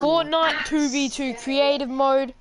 Fortnite 2v2 creative mode.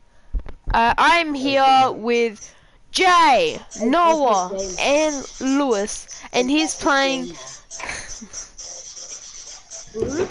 Uh, I'm here with Jay, Noah, and Louis, and he's playing. Who's doing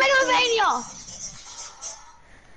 Megalovania?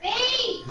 Me!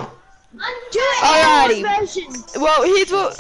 Do it Alrighty. version. Well, here's what.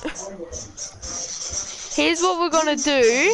Here's what we're gonna do.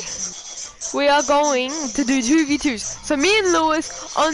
We are going to do 2v2s. So me and Louis on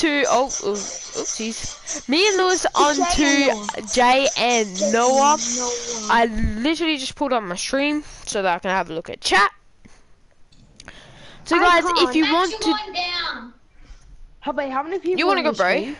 to oh, oh oopsies. Me and Louis on Jay to Noah. Jay and Noah. Noah. I literally just pulled up my stream so that I can have a look at chat. So guys, if you want to, down. How about how many people? you want to go, bro? stream?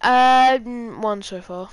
Uh, mm, one so far.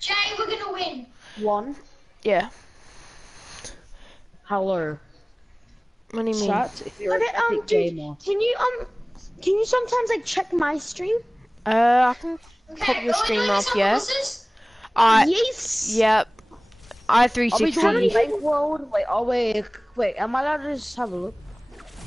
Jay, we're gonna win. One. Yeah. Hello. What do you mean? Chat. If you're Okay, a um, dude, can you um, can you sometimes like check my stream? Uh, I can Okay, pop your stream doing up, yeah. horses? I yes. yep. I Are we doing 360. Lake World? Wait, oh wait, wait. Am I allowed to just have a look?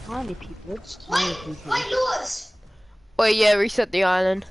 Tiny people. It's tiny Wait, people. wait, Louis. Oh yeah, reset the island.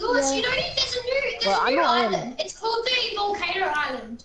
Louis, Yeah. you know there's a new, there's Well, a I new know I am. island. It's called the Volcano Island.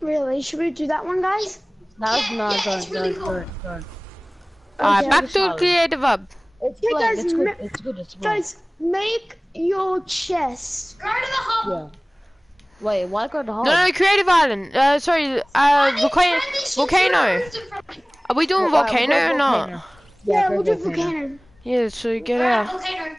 Really? Should we do that one, guys? No, Yeah, no, yeah, don't, it's really don't, cool. don't, don't. Alright, back to Island. creative hub. It's Hey, good, guys, it's good, it's good, it's good. Guys, make your chest. Go to the hub. Yeah. Wait, why go to the home? No, no, creative island. Uh, sorry. Uh, volcano. Volcano. Are we doing Well, uh, volcano go or not? volcano. Yeah, go we'll do volcano. Yeah, so get We're at out. Volcano.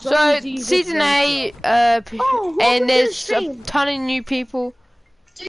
So season Adventure. eight. Uh, Oh, welcome to and the there's a ton of new people. Do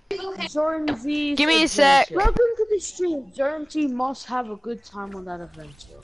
Z. Give me a sec. Welcome to the stream. Zone Z must have a good time on that adventure.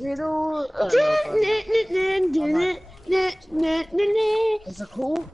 Riddle. Uh, is it cool?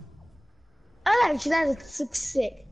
Oh, actually, that looks sick.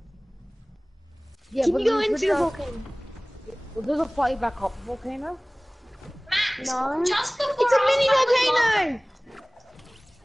Yeah, Can but you go into the video- volcano? Well, there's a fly back up volcano. Max, No. just before It's a I was mini volcano.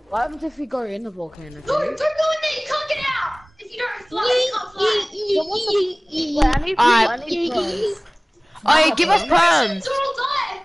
What happens if we go in the volcano? Don't, don't go in there, you can't get out! If you don't fly, you can't fly. Wait, Alright. I need perms. Oh, yeah, give us perms. So we'll die.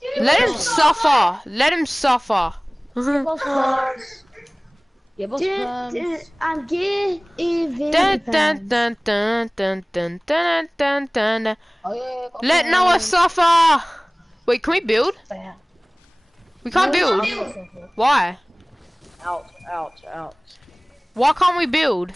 Dude, Let him suffer. Let him suffer. Give us perms. Give us Dun, dun. I'm giving Dun dun dun dun dun dun dun dun dun. Oh yeah. Let perms. Noah suffer. Wait, can we build? Yeah. We can't No, build. no. Why? Out, out, out. Why can't we build?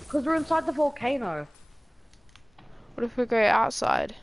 Because we're inside the volcano. What if we go outside?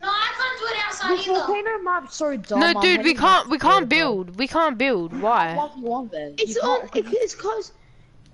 No, I can't do it outside This either. volcano map's so dumb. No, I'm dude, we can't. We can't the build. We can't build. Why Why? do you want then? It's You all. it's cause.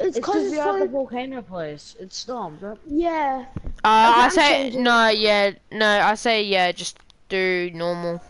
It's It's cause because it's we have the volcano place. It's dumb. Don't... Yeah. Uh, I I'm say changing no. Yeah, no. I say yeah. Just do normal.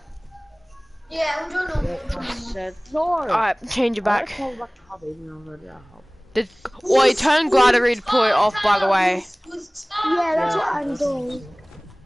Yeah, we'll do normal. I said no. Alright, change it back. I like to have it already, I hope. The, oi, turn glider redeploy off by the way, Yeah, that's what I'm doing.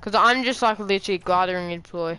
Cause I'm just like literally glider redeploy.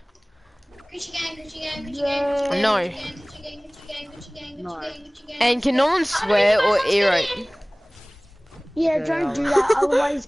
Gucci gang, Gucci gang, Gucci gang, Gucci gang, No. Gucci gang, Gucci gang, Gucci gang, Gucci No. gang, Gucci gang. And can no one swear or irate? Yeah, Yeah. don't do that. Otherwise,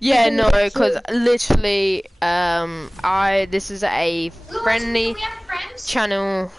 Yeah, no, cause literally, um, I this is a Louis, friendly we have friends. channel.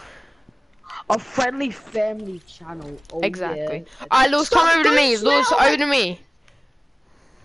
A friendly family channel. Oh, Exactly. Yeah. Alright, Louis, come over to me. swear Louis, over to me.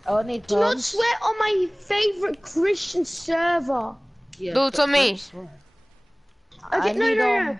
Oh, I need do not perms. swear on my favorite Christian server. Yeah, Louis, but on me. Okay, I no, no, um, no.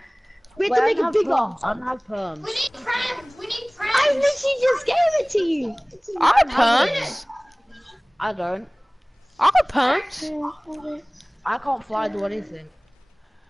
We have to make it bigger. perms. I don't have perms. We need friends. We need friends. I literally just gave it to you. I got perms. I don't. I got perms. Edit. I can't fly do anything.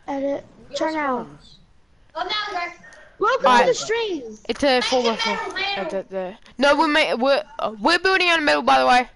Edit. Give Turn us out. perms. Oh, now go. Welcome Alright. to the stream. It's a four by four. metal, metal. the- the- No, we're ma- we're uh, we're building on metal, by the way.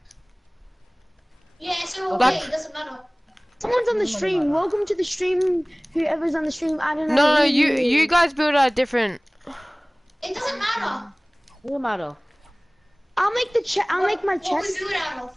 Yeah, so Black- okay, it doesn't matter. Someone's on the stream. Welcome to the stream. Whoever's on the stream, I don't know. No, no, you you guys build a different. It doesn't matter. Doesn't matter. I'll make the chest. I'll make my What chest. we do it out of.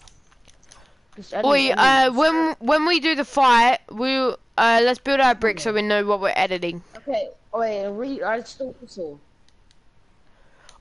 Just Oi, uh, when when we do the fight, we uh let's build our brick so we know what we're editing. Okay, wait, re- I still whistle.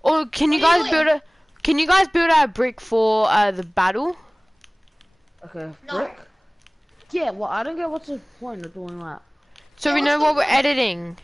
Or can you What you guys build a? Can you guys build our brick for uh the battle? Okay, No. brick. Yeah, well, I don't get what's the point of doing that. So Yeah, we know what we're point? editing.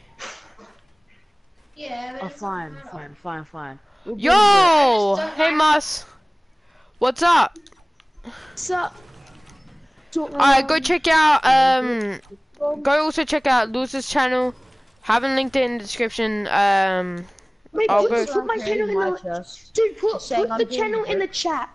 Yeah, but Oh, it's fine, not- fine, fine, fine. We'll Yo! Hey like- Mus. What's up? What's up? Alright, go check out um go also check out Louis's channel. Haven't linked it in the description. Um Wait, I'll put, go- put my channel in the chest. dude. Put, Saying put I'm the channel in the chat.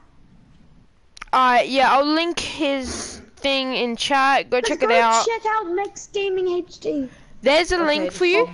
alright, yeah, I'll link his thing in chat. Go Let's check go it out. check out Max Gaming HD. There's a Okay, link for you.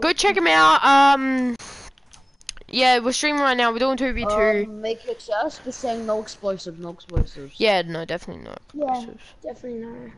Go check him out. Um Yeah, we're streaming right now. We're doing 2v2. Um, make your chest just saying no explosives, no explosives. yeah, no, definitely not. Yeah, definitely no.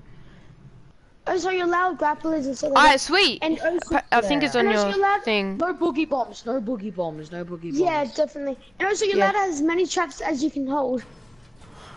Oh, so you're allowed grapplers and stuff ah, like Alright, sweet. And oh, also, I think it's on And your allowed- thing. No boogie bombs, no boogie bombs, no boogie bombs. yeah, definitely. And also, you're Yeah. allowed as many traps as you can hold.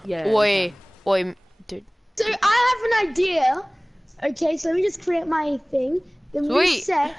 yeah. Oi, oi, dude. So I have an idea. Okay, so let me just create my thing. Then Sweet. reset,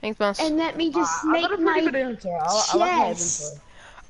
Thanks, Mouse. and let me just I got make my good. I, I like my chest.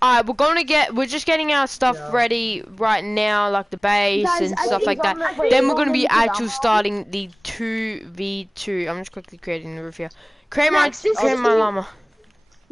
Inventory. Alright, we're gonna get, we're just getting our stuff Yeah. ready right now, like the base Guys, and I stuff like that. I'm Then we're gonna be gonna do actual that. starting the 2v2. I'm just quickly creating the roof here. Create my, Max, this create is my all- llama.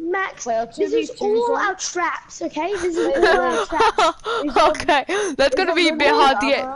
Max. Wait, I'll This is all songs. our traps. Okay, this is all our traps. okay, that's gonna be a bit hard to get.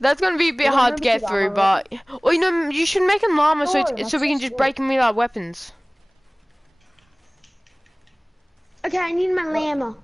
That's gonna be a bit hard to get through, but oh, you know, you should make a llama so oh, it's, so we can just just break them with our weapons. Okay, I need my llama.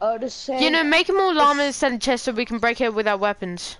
Oh, just saying. You know, make them all llamas instead of chests so we can break it with our weapons.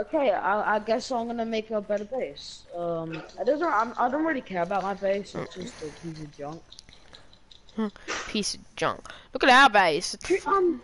Okay, I, I guess I'm gonna make a better base. Um, it doesn't. I'm, I don't really care about my base. It's just a piece of junk. Piece of junk. Look at our base. Um,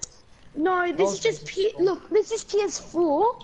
no, this is just P. Look, this is PS4.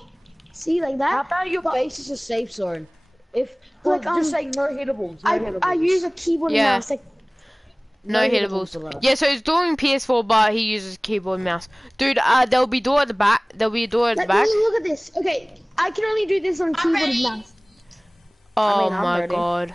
See, like that. How about your base is a safe zone? If Like, like, just um, say no hittables, no I hittables. I use a keyboard Yeah. mouse. Like, No No hittables. hittables. Yeah, so he's doing PS4, but he uses keyboard and mouse. Dude, uh, there'll be door at the back. There'll be a door at the back. look at this. Okay, I can only do this on keyboard and mouse. Oh I'm my ready. god.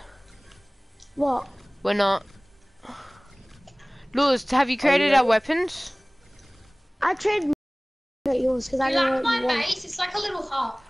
What? We're not. Louis, have you created ready? our weapons? I trade at yours because I don't know like my you base? It's like a little hut.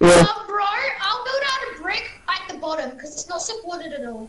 Um, bro, I'll build out a brick at the bottom because it's not supported at all.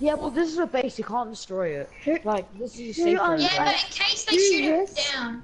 Yeah, but this is a base. You can't destroy it. Like this is a safe you Yeah, right? but in case they shoot it down,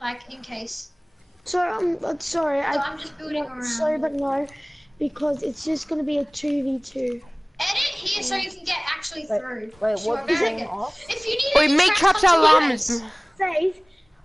like in case. So um, uh, sorry, So I I'm just building around. sorry, but no, because it's just gonna be a two v two. Edit here so you can get actually Wait, through. Wait, Sure, what very off? If you need Wait, any make traps come out to llamas. Faith,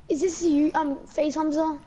is this you? Um, Faith Hamza?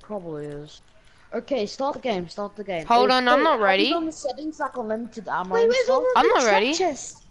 Probably is. Okay, start the game. Start the game. Hold Wait, on, I'm wait, not have you ready. done the settings like unlimited ammo. Wait, where's all stuff? the I'm not ready. chests?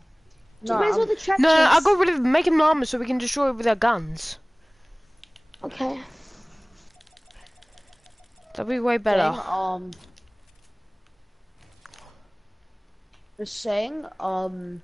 No, where's all I'm- the trap No. I got rid of make him llamas so we can destroy it with our guns. Okay. That'd be way better. saying, um, just saying, um,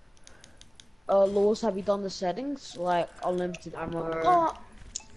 uh, laws, have you done the settings like unlimited ammo? Oh,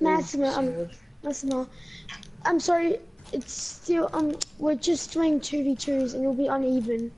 Massimo, um, sword? Massimo, I'm sorry. It's still um, we're just doing two v twos and it'll be uneven.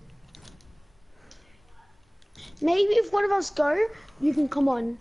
Maybe if one of us go, you can come on.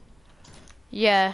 Yeah.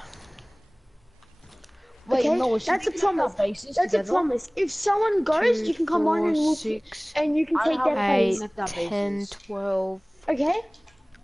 Wait, okay, no, that's a promise. That's a promise. If someone goes, Two, you can come on and we'll, six, and you can take their eight, place. Make 10, 12. Okay.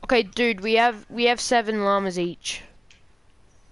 Okay, dude, we have we have seven llamas each,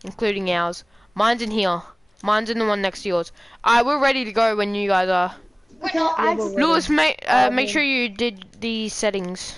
including ours. Mine's in here. Mine's in the one next to yours. Alright, we're ready to go when you guys are. We're not. I- Louis, make uh, make sure you did the settings.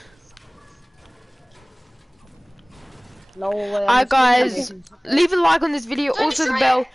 No way. Alright, guys, leave a like on this video, Don't also the bell, it.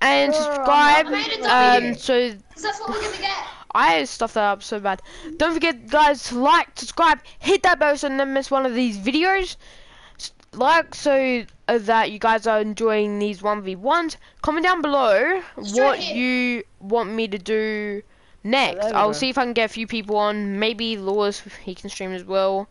and Bro, subscribe. I made a Um, so that's what we're gonna get. I stuffed that up so bad. Don't forget, guys, to like, subscribe, hit that bell so you never miss one of these videos. Like so that you guys are enjoying these 1v1s. Comment down below Straight what here. you want me to do next. there I'll go. see if I can get a few people on. Maybe Louis, he can stream as well.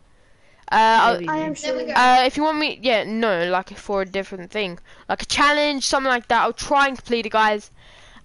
Uh, I'll- Maybe. I am sure. uh, if you want me, yeah, no, like for a different thing, like a challenge, something like that. I'll try and complete it, guys.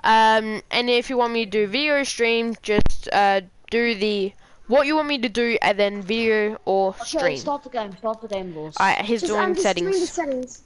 Um, and if you want me to do video stream, just uh, do the what you want me to do, and then video or Okay, stream. start the game. Start the game, boss. Alright, he's Just, doing I'm just doing the settings. settings.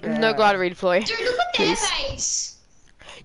Mm, no glide redeploy. Dude, look at their Please.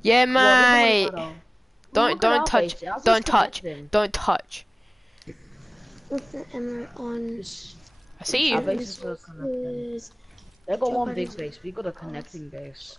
Yeah, What, doesn't really mate. matter. Don't look don't touch. base, ours is Don't touch. Don't touch. With the ammo on. I see you. bases are connecting. Is They got one big base. We got a connecting base.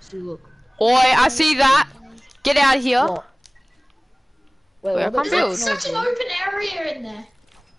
See, look. Oi, I see that. Get out of here. What? Wait, Wait, I can't the- build. There's such an open area in there.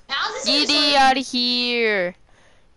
Ours is Get out of here.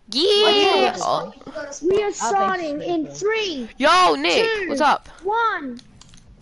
Yeah. Oh. we are is starting in three, Yo, Nick, Two. what's up? one,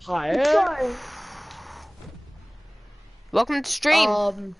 Hi. go. Welcome to stream. Um,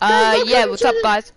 uh, welcome yeah, what's up, the- guys?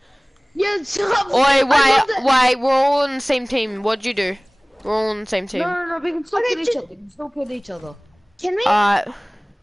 Yeah, stop. Oi, I love wait, that. wait, we're all on the same team. What'd you do? We're all on the same team. no, no, no, we can still Okay, kill each other. We can still kill each other. Can we? Uh,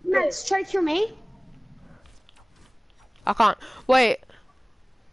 Max, try to kill me. I can't. Wait.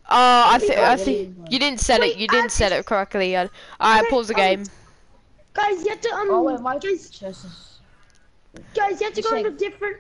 Uh, I think I Wait, think you didn't set it. You didn't set it correctly. Yet. Alright, Okay, pause the um, game. Guys, you have to um. Oh wait, my guys, chest is. guys, you have to go Shake. into different.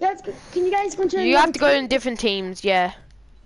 Guys, can you guys go into? You have to go another in different teams. Yeah.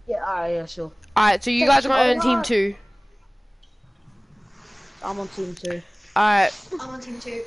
Yeah, alright, yeah, sure. Alright, so you guys are going on team two. I'm on team two. Alright, I'm on team two.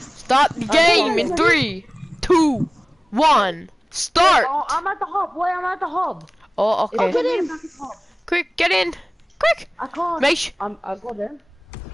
start the game in three, two, one, start. Oh, I'm at the hub. Wait, I'm at the hub. Oh, okay. I get in. Back at the hub. Quick, get in. Quick. I can't. Make sh I'm, I got in.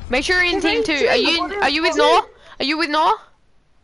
make sure you're in team two. Are you in, are you with Noah? Are you with Noah?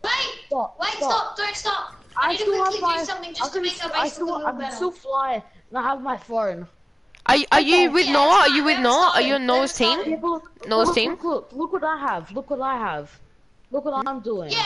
Wait, Stop. wait, stop, don't stop. I, I need to still have quickly my. do something I just to make our I base still, look a I little can better. still fly, and I have my phone. Are you, are you with Yeah, Noah? Are you with Noah? Are you on started, Noah's team? Yeah, look, Noah's look, team? Look, look, look what I have. Look what I have. Look what I'm doing. Yeah,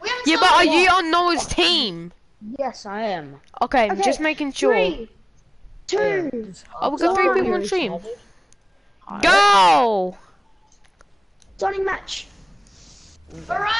we haven't Yeah, but are you on Noah's team? Yes, I am. Okay, Okay, just making sure. Three, two, Oh, we got three people on stream. Go! starting match. Alright,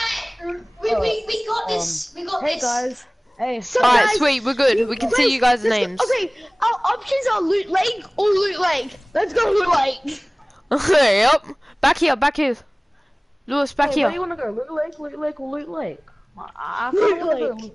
we, we, we got this. Um, we got Hey this. guys. Hey. So Alright, guys, sweet, we're good. We can see you guys' let's go- names. Okay, our options are loot lake or loot lake. Let's go loot lake. Okay, yep. Back here, back here. Louis, back Hey, where do you want to go? Loot Lake, Loot Lake, or Loot Lake? I, I Loot kinda wanna Lake.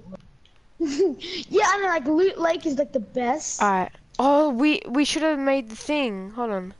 Loot- yeah, I know, like loot lake is like the best. Alright. Oh, we we should have made the thing. Hold on.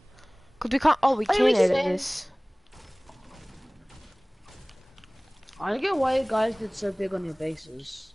Cause we can't. Oh, we Oh, can we edit say- this. I don't get why you guys did so big on your bases.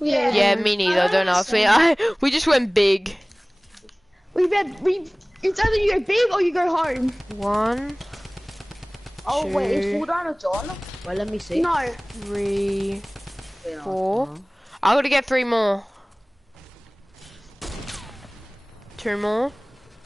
Yeah. Yeah, me neither. I don't ask me. understand. I, we just went big. We bet we. It's either you go big or you go home. One, Oh wait, is Two. Fall Down a John? Wait, let me see. No. three. Wait, no, four. no. I gotta get three more. Two more.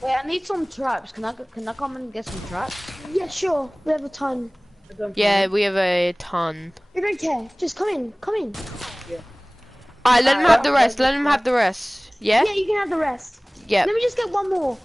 Wait, I need some traps. Can I can I come and get some traps? Yeah, sure. We have a ton. Yeah, we have a ton. We don't care. Just come in. Come in. Alright, let him Alright, have the rest. Let him have the rest. Yeah? Yeah, you can have the rest. Yeah. Let me just get one more.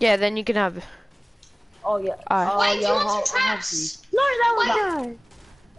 Yeah, then you can have it. it. Oh yeah. Alright. Oh, Wait, do you want some traps? No, that one. Wait. No.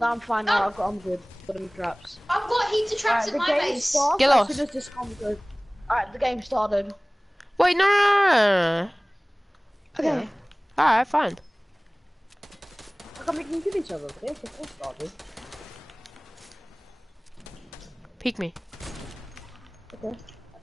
No, I'm fine now. I've got, I'm good. Got them traps. I've got heaps of traps Alright, in the my game base. starts Get lost. soon as this comes good. Alright, the game started. Wait, no, no, no, no, no. Okay. Alright, fine. How come we can kill each other? Okay, okay, it started. Peek me. Okay.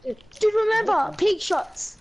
That's. Dude, remember peak shots.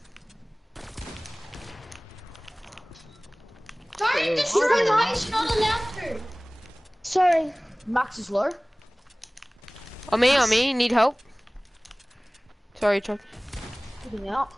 Don't destroy the base, you're not allowed to. Sorry. Max is low. On me, on me. Need help. Sorry, Chuck. Getting out.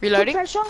Reloading. pressure.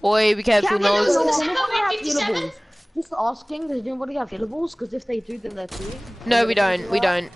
Boy, be careful, Can we nose. do Does Does anybody anyone have have 57? healables? Just asking, does anybody have healables? Because if they do, then they're cheating. No, we don't. We don't.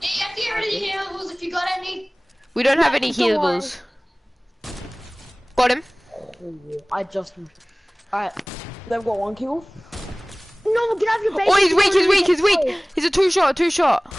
Yeah, you have to get rid of the healables if you got any. We don't have any healables. Got him. I just. Alright, they've got one kill. No, get out of your base. Oh, he's weak. He's weak. He's weak. He's a two shot. a Two shot.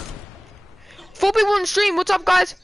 Four people on stream. What's up, guys?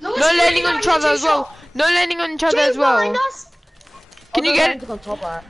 Louis, No landing on really each other as well. short. No landing on each other James as well. us. Can Oh, you get it? on top, alright.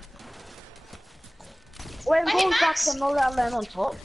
Wait, I'm going back, Max. so I'm not allowed to land on top.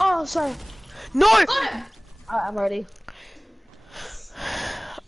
Oh, sorry. No. Alright, I'm ready.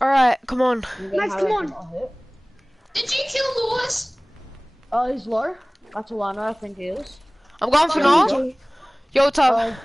All right, come on. I'm Max, come on. On hit. Did you kill Louis? Oh, he's low. That's all I think he is. I'm going for Oh, now. Yo, what's up? Oh,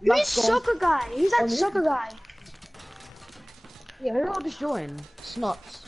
Who's Max soccer guy? Who's that On me? soccer guy? Yeah, who else just joined? Snots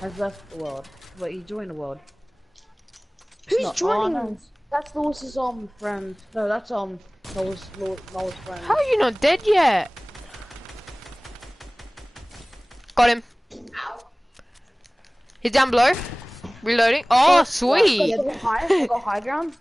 has left the world. Wait, he joined the world. Who's Snot- joining? Oh, no. That's Louis's um friend. No, that's um Noah's Louis, Noah's friend. How are you not dead yet? Got him. He's down below. Reloading. Oh, sweet. Yeah, high. Got high ground.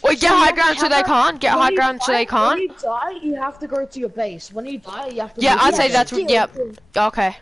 Or get high ground so they can't. Get high ground so they can't. When you die, you have to go to your base. When you die, you have to. Yeah, I'd say that's yep. deal. Okay.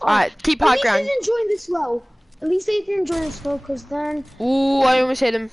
Oh. Alright, keep high ground. At least they ground. didn't join this well. At least they didn't join this well, because then Ooh, I almost hit him.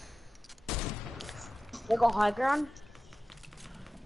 They got high ground.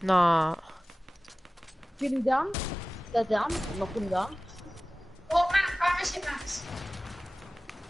Nah. Get him down. They're down. Knock him down.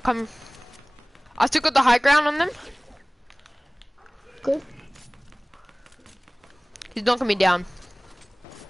Come. I still got the high ground on them. good. He's knocking me down.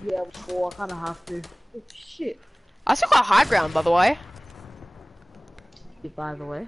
Yeah, well, I kind of have to. Oh, shit. I still got high ground, by the way. By the way.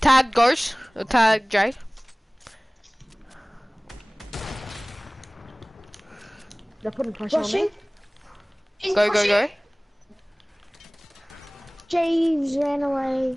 Tag Ghost. Or tag Jay. They're putting pressure on Rushing. me. He's Go, go, pushing. go. James ran away.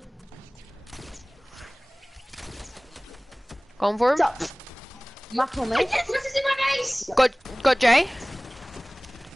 Going for him. Stop. Max on me. Max is in my base. Got, got Jay.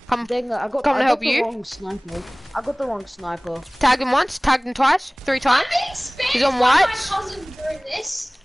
Come, Dang it, I got, Come I to got help the you. wrong sniper. I got the wrong sniper. tag him once, tagged him twice, three times. I'm He's on by whites. my cousin during this.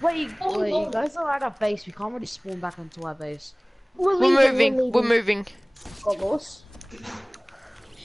Wait, Oh, wait you guys are at our base. We can't really spawn back into our base. We're, We're leaving, moving, We're, we're moving. Got lost.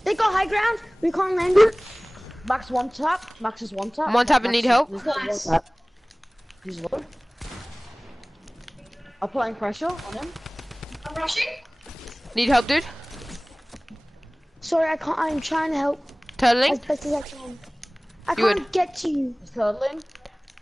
They got high ground. We can't land it. Max one tap. Max is one tap. I'm One tap and Max need help. is one Nice. tap. He's low. Applying pressure on him. I'm rushing. Need help, dude? Sorry, I can't. I'm trying to help as Turtling. best as I can. I You can't get to you. He's turtling.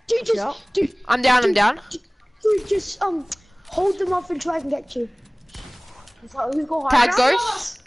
Dude, just, Yeah. dude, I'm down, I'm down. dude, just um, hold them off until I can get you. He's, who's got high Tag ground? Ghost.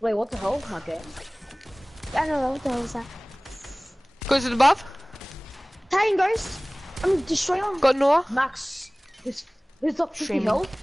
Wait, what the hell? My game. I don't know what the hell is that. Goes to the above. Titan Ghost. I'm destroyer. Got Noah. Max. His, his up 50 Streaming. health.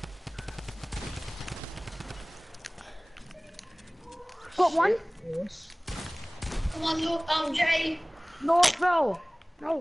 Got one. Yes. Come on, look, um, Jay. No, fell. No.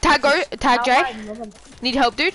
Tag go, tag Jay. Alright, no, no. Need help, dude?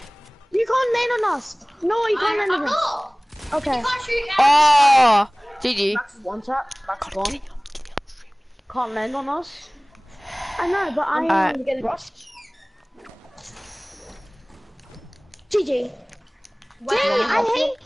You can't land on us. No, you can't I'm, land on us. not. Okay. You can't shoot Oh, out. GG. Max is one tap. Max gone. Can't land on us. I know, but I Alright. I'm getting rushed. GG. Dang, Wow. I hate,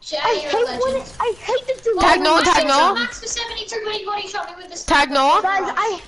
Jay, I hate when it, I hate the delay. Tag Noah, Max tag was- Noah. Max for 72 when he body shot me with the Tag sniper. Noah. Guys, I,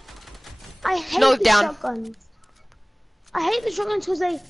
I hate No, the down. shotguns. I hate the shotguns because they.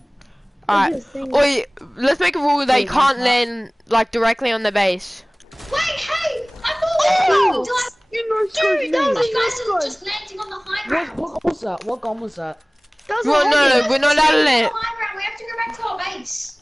Alright. do a thing. Wait, let's make a rule that you can't land like directly on the base. Wait, hey! I thought Oh! we You know, Dude, that was you a guys are good just landing on the high What, ground. what gun was that? What gun was that? That was Well, a no, no, we're not allowed to land. we have to go back to our base.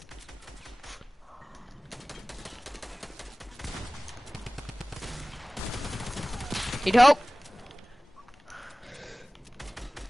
Need help?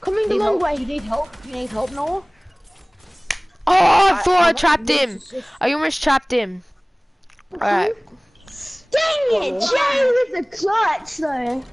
Coming the Need long help? way. You need help? You need help, Noah? Oh, I I- thought I, I- trapped him. I almost trapped him. Alright. Dang it, oh. Jay with the clutch though.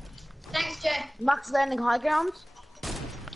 Thanks, Jay. Max landing high ground.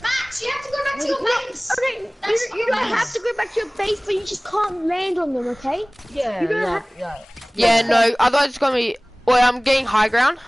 Max, you have to go back to your base. Okay, you, That's you don't nice. have to go back to your base, but you just can't land on them, okay? Yeah, You don't yeah, have- yeah. Yeah, no, otherwise it's gonna be. Wait, I'm getting high ground.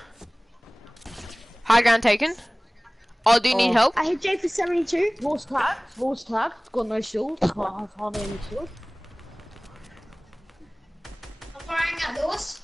High ground taken. Oh, do you need Oh. help? I hit Jay for 72. Lost tag. Lost tag. Got no shield. Can't have hardly any shield. I'm firing at Louis.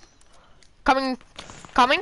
Coming, coming.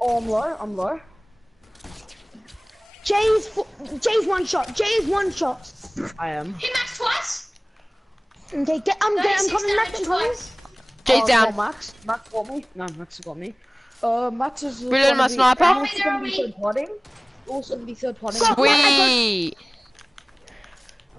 Oh, I'm low. I'm low. Jay's fo- Jay's one shot. Jay is one shot. I am. Hit Max twice. Okay, get, I'm, get, I'm coming back. damage twice. Jay's oh, down. no, Max. Max got me. No, Max got me. Uh, Max is. Reload gonna my be- sniper. Also gonna be third partying. Also gonna be third partying. Stop. Sweet.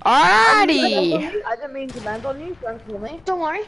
Alrighty. mean to land on you. I didn't mean to land on you. Don't kill me. Don't worry.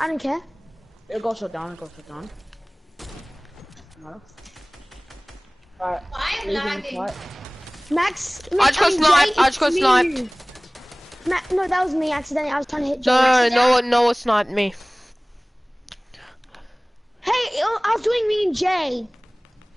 I don't care. It got shut down. It got shut down. No. Alright. I am lagging. fight. Max. I just got sniped, Jay, I just got sniped. and. Ma- no, that was me accidentally. I was trying to hit you. No, no one, no one sniped me. Hey, I was doing me and Jay.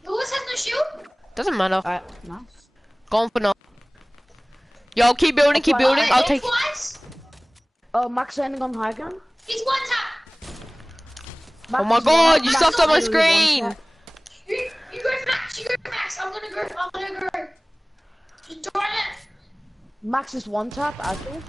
Louis has no shield. Doesn't matter. Alright, nice. Going for no. Yo, keep building, keep building. I'll take. twice. Oh, Max landing on high ground. He's one tap. Max Oh my god, one- you Max stuffed on my is screen. You, you go Max, you go Max. I'm gonna go, I'm gonna go. Just join it. Max is one tap, actually.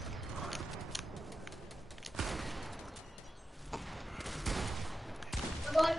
I'm going.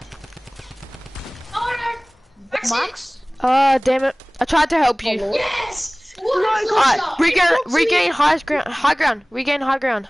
Oh no. Max. hit. Max? Ah, damn it. I tried to help you. Hello? Yes. What No, a I got good Alright, regain, regain high ground, high ground, regain high ground.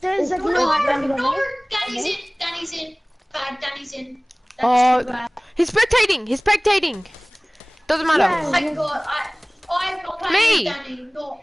There's no, ground. no. Danny's in. Danny's in. Bad. Danny's in. Oh, Danny's too bad. he's spectating, he's spectating. Doesn't matter. Yeah. Oh my god. I. I'm not playing Me. Danny. No.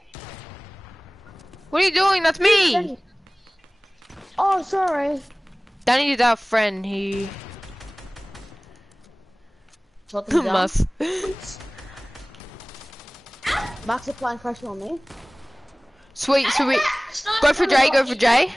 What are you doing? That's me. Oh, sorry. Danny's our friend. He Shut them down. must. Max applying pressure on me. Sweet, sweet. Sniper Go for coming Jay. Go for Jay.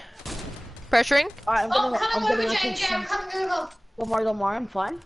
Pressuring. Alright, I'm Oh, gonna, I'm coming gonna over, make Jay. it Jay, I'm coming over. Don't worry, don't worry, I'm fine.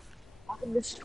I can just.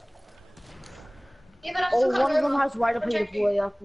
Yeah, but I'm Oh, still one coming of them has right up here Protect you. fully up.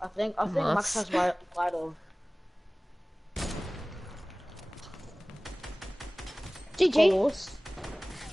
I think, I think Max has right, right over. GG.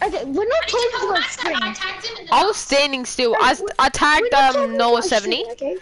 Okay, we're not I need to talking about back I strings. tagged him in the I was standing still. I, s- I We're tagged um Noah70. Okay.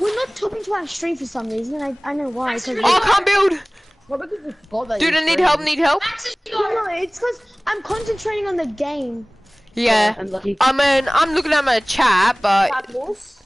We're not talking to our stream for some reason. I I know why. Max, 'cause Oh, I can't build. Well, because we forgot Dude, I need were help. training. Need help. Max no, no, it's because I'm concentrating on the game. Yeah. And lucky. I mean, I'm looking at my chat, but Tap loss.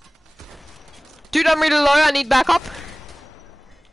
dude, I'm really low. I need backup.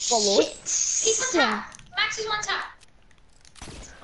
Got lost. He's one tap. Max is one tap.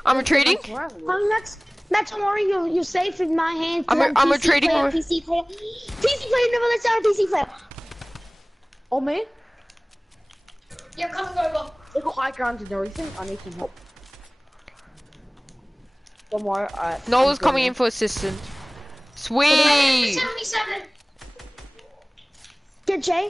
I'm retreating. Um, that's that's don't worry. You're you're safe in my hands. I'm- I'm PC retreating, Player, PC player. PC player never lets out a PC player. Oh, me? Yeah, coming over. They got high ground and everything. I need some help. One more. worry. Alright. Noah's coming in for assistance. Sweet. 77. Get Jay.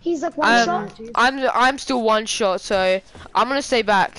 He's like one Um, shot. I'm I'm still one shot, so I'm gonna stay back.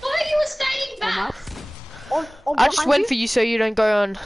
Thought you were staying back. Max. On, on I just behind went you. for you so you don't go on.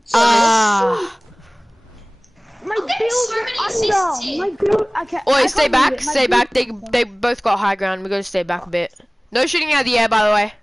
Jeez. Ah. My I'm getting build so many are assists under. here. My build. Okay. I Oi, stay back, stay back. They they both got high ground. We gotta stay back a bit. No shooting out of the air, by the way.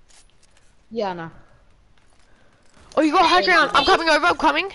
Yeah, no. Oh, you got high ground. I'm coming over. I'm coming.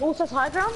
Lost has high ground.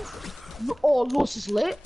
Oh, Lost is lit.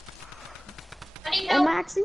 I need Am help. I actually?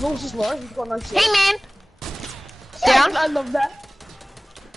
Lost is low. He's got no shit. Hey, man. Down. I love that.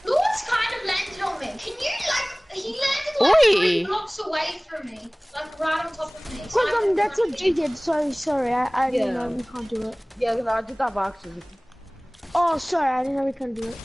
Louis kind of landed on me. Can you like? He landed Oi. like three blocks away from me, like right on top of me. So Because I um, that's what you did. Sorry, sorry. I I didn't know we can't do it. Yeah, no, I did that by accident. Oh, sorry. I didn't know we couldn't do it.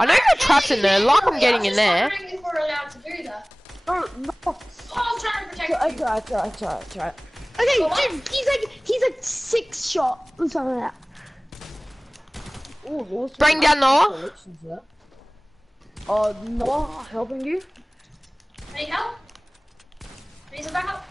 I know you're trapped in there. Like I'm I getting was in just there. wondering if we're allowed to do that. No, no. Oh, I'm trying to protect I you. try, I try, I try, I try. Okay, What? dude, he's like he's like six shot or something like that. Oh, Lost. Bring down Noah. Uh, Noah helping you. I need help. Need some backup.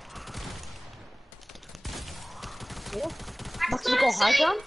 Yeah. Max Max, is you got high insane. ground.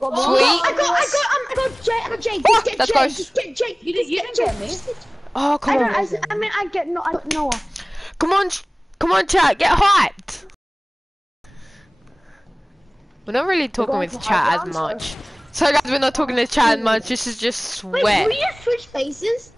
Got Oh, Sweet. I got, I got, um, I got Jay, I got Jay. Oh, Just get that's Jay, close. just get Jay. You didn't- you didn't get me. Oh, come don't, on. I, s- I mean, I get no, I got Noah. Come on, come on, chat. Get hyped. We're not really talking with chat as ground, so- much. So guys, we're not talking to chat much. This is just sweat. Wait, sweat. will you switch faces?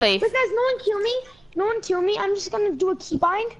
Please. But guys, no one kill me. No one kill me. I'm just gonna do a keybind.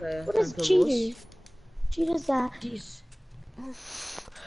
Okay, What does time to do? G does that. Jeez.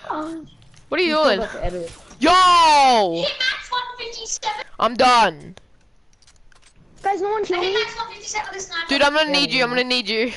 Oh, What are you doing? about to edit it. Yo! Hit Max 157. I'm done. guys, no one kill me. Max 157 with a sniper. Dude, I'm gonna need you. I'm gonna need you.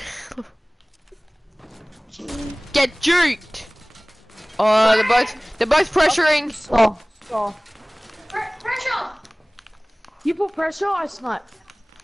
Get juked. Uh, oh, they're both they're both pressuring. Oh, oh. Pressure. You put pressure, I snipe.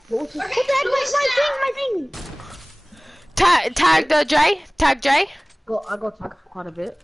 Lost is Okay, What the heck? My, down. thing, my thing. Tag tag the J. Tag J. got, I got tagged quite a bit.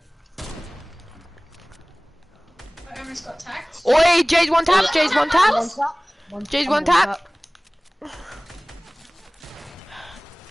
I almost got tagged. Oi, J's one tap. J's one One tap. tap. One, J's I'm one tap.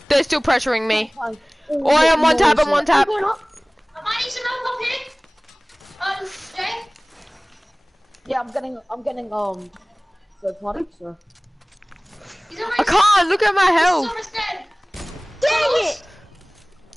They're still pressuring me. Fine. Oi, I'm one tap. I'm one I'm tap. Yeah, I'm getting, I'm getting, um, third party, so. He's almost, I can't look at my he's health. almost dead. Dang it!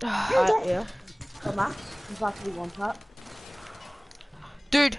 Uh, yeah. So Max, he's about to be one tap. Dude.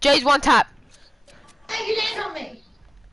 Jay's one tap. Hey, you land on me.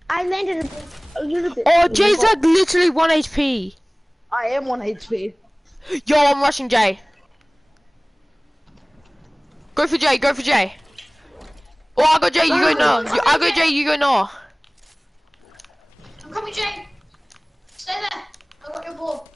I landed a, a little bit. Oh, Jay's like literally one HP. I am one HP. Yo, I'm rushing Jay. Go for Jay, go for Jay. Oh, I got Jay, you go no. You- I got Jay, you go no. I'm coming, Jay. Stay there. I got your ball.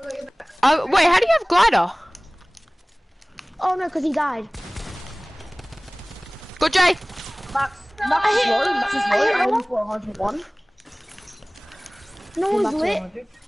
I got your back. Uh, wait, how do you have glider? Oh no, because he died. Go Jay. Max, Max is low, Max is I low, hit I'm one. for 101. No Max one's is lit. 100. Go no.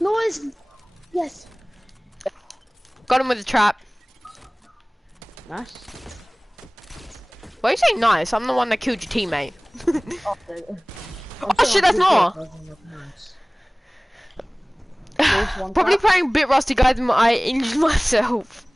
No one's. Yes. Got him with a trap. Nice. Why are you saying nice? I'm the one that killed your teammate. Oh, there you go. Oh, shit, that's Noah. Nice. Probably tap. playing bit rusty, guys. I injured myself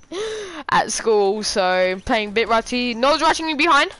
at school, so playing bit rusty. No's rushing me behind.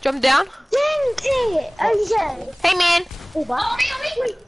Jump down. Dang it! Okay. Hey man. Oh, back. Oh, me, oh, me.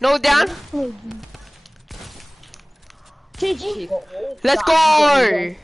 No down. GG. He got wall. Let's go.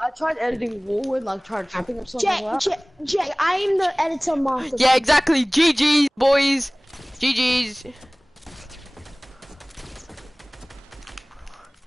I tried editing wall and like tried trapping him something Jay, like that. Jay, Jay, I am the editor master. Yeah, exactly. GG's, boys. GG's.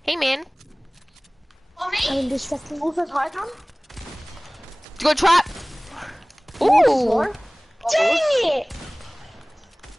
Hey man. Oh, me. I'm the second. Who says hi, John? Go trap. Ooh. Ooh. Dang it!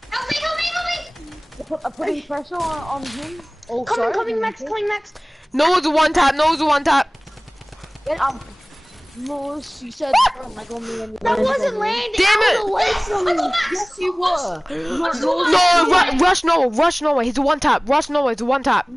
Help me, help me, help me. I put, I putting pressure on, on him. Oh, Coming, sorry. coming, Max, coming, Max. No's a one tap. No's a one tap. Get um. No, she said oh my god, me and That wasn't landing. Damn I it. was away from me. Yes, you were. No, ru- rush Noah. Rush Noah. He's a one tap. Rush Noah. He's a one tap.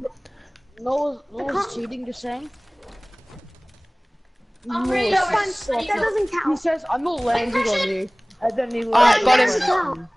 No, no can't- one's cheating. Just saying. I'm No, really it's over. That doesn't count. He says I'm not landing on you. And then he Alright, lands got him.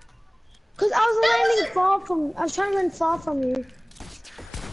You. Down. Cause I was landing far from. I was trying to land far from you. Wait,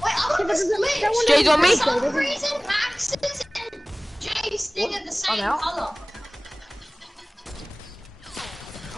I got That this doesn't- glitch. that one Jay's on me. For some reason, Max's and Jay's thing are the same out. color.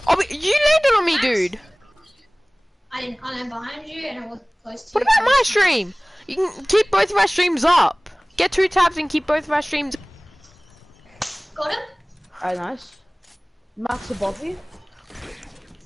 Oh, but you landed on me, dude. I didn't. I am behind you, and I was close to you. What you. about my stream? You can keep both of our streams up. Get two tabs and keep both of our streams. Got him. Alright, nice. Max above you.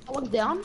I went down.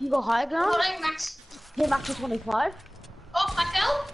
You go higher ground. Got Max. Hey, Max is 25. Oh, I fell.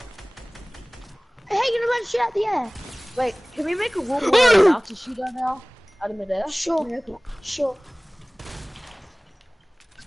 Hey, you're about to shoot out the air. Wait, can we make a rule where we're to shoot out now? Out of midair? Sure. Can we make a- Sure.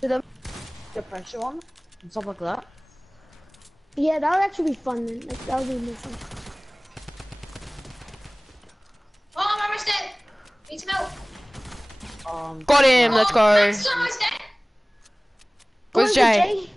To them, get pressure on and stuff like that. Yeah, that would actually be fun then. Like, that would be more fun. Oh, I'm almost dead. Need some help. Um, Got him. Let's Oh, go. Max is almost dead. Where's Going for Jay?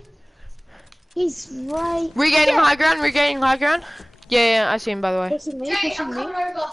He's right. Regaining Yeah. high ground. Regaining high ground. Yeah, yeah, I see him by the way. pushing me, Jay, pushing I'm me. over.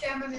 Jay, I'm over.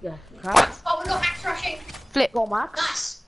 Yeah, crap. Oh, we got Max rushing. Flip. Go, Max.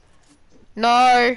Nice. No.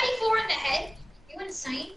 Thirty-four in the head. You insane?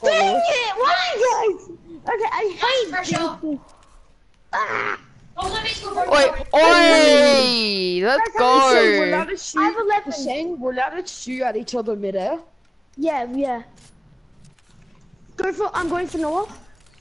Go, Dang it! Why, guys? Okay, I hate pressure. this. Ah, Oh, let me go. Oi, oi. Let's So we're go. allowed to shoot. I have 11. We're saying we're allowed to shoot at each other midair. yeah, yeah. Go for. I'm going for Noah.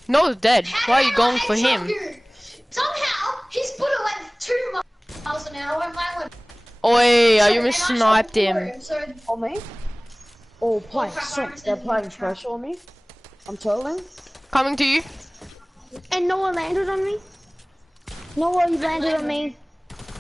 Noah's dead. How Why are did you I going for him? you? Somehow his bullet went two miles an hour and mine went. Oi, So- you and I almost sniped him. On me? Oh, playing crap, I so, was they're playing the trap. pressure on me. I'm turtling. Coming to you. And Noah landed on me. Noah, you landed on me.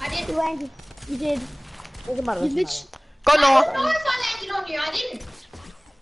I did. You landed. You did. Doesn't matter. You bitch. Go I don't Noah. know if I landed on you. I didn't.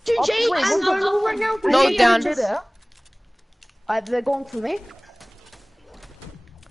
Dude, Oh, Jay, wait, I'm going on. over right now. No, matter. down. Uh, they're going for me.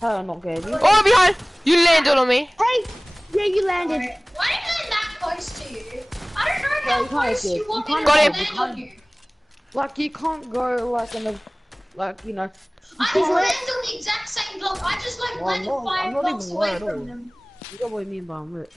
Oh, not good. Oh, behind. You landed on me. Hey, yeah, you landed. Why did I land that close to you? I don't know how you kinda close did. you want You me to Got him. land on you. Like you can't go like in a, like you know. I can't just let- land on the exact same block. I just like Well, landed no, I'm five blocks away aware at all. from them. You know what I mean by I'm lit.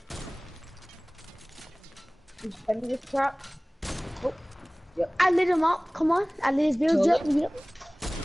Just send me this crap. Oh, I lit him up. Come on. I lit his build up. Yep.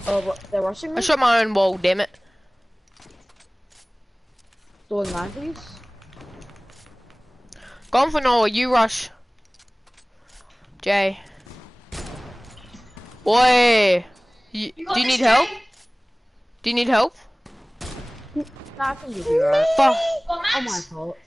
Oh, but they're rushing me. I shot my own wall, damn it. Doing 90s. Gone for Noah, you rush. Jay. Boy. You, You do you this, need help? Jay? Do you need help? Nah, I can give you right. Fuck. Oh my Max. fault.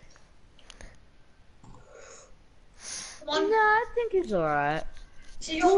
Come. Nah, I think it's alright. So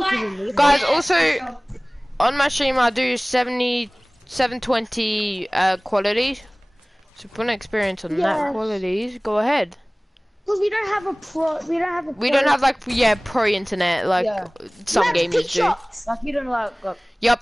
Guys, Yeah, also- On my stream, I do 70, 720 uh, quality. So if you want to experience on that Yes. qualities, go ahead. Because we don't have a pro. We don't have a. We don't have like, yeah, pro internet like Yeah. some Max, gamers pick do. shots. Like you don't like, like Yep.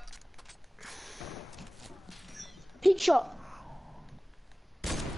Peak shot.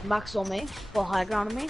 max on me or high ground on me.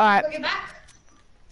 Alright. Look it back.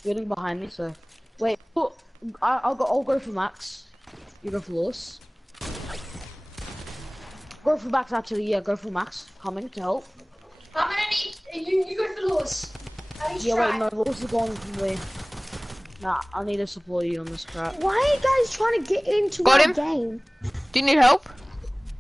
You're looking behind me, so wait. Oh, I, I'll go. I'll go for max. You go for Louis. Go for max actually. Yeah, go for max. Coming to help. I'm gonna need you. You go for Louis. Yeah, try. wait, no, Louis is going for me. Nah, I need to support you on this crap. Why are you guys trying to get into Got our him. game? Do you need help?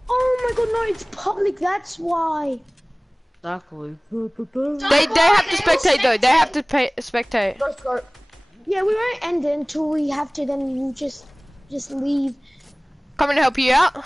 Oh my god, no, it's public. That's why. Exactly. They they have to spectate though. They have to pay, spectate. Let's go. Yeah, we won't end it until we have to. Then we'll just just leave. Coming to help you out.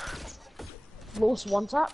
Louis one tap.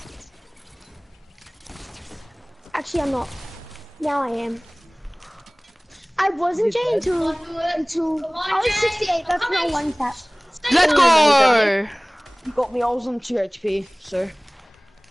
Actually, I'm not. Now I am. I wasn't Jay You until Come on, do it. until on, I was Jay. 68. That's Come not on. one tap. Let's go. You got me. I was on two HP, so.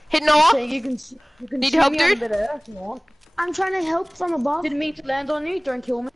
Hit So Noah. you can you can Need help, me on a dude? bit of air if you want. I'm trying to help from above. Didn't mean to land on you. Don't kill me.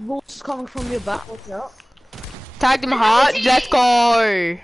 Louis is coming from your back. Watch out. Tag him hard. Let's go.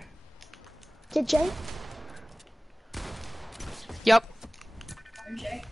Did Jay? Yep. Okay.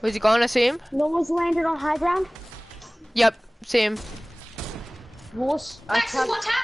Where's he going? I see him. No one's landed on high ground. Yep. See him. Louis, I Max is tagged. one tap.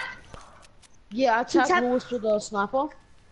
Yeah, I tagged tap- Louis with a sniper.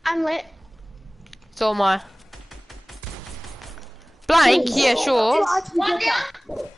I'm lit. So am I. Blank. Yeah, sure. One down.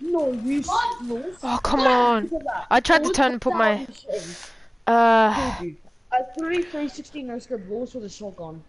No, you One. Louis. Oh come on. I tried to turn and put my. Uh. A 3 360 no scope Louis with a shotgun.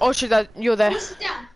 Oh shit. That you're there. Louis is down.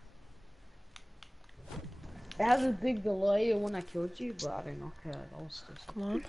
It has a big delay when I killed you, but I did not care. That was just. Come on.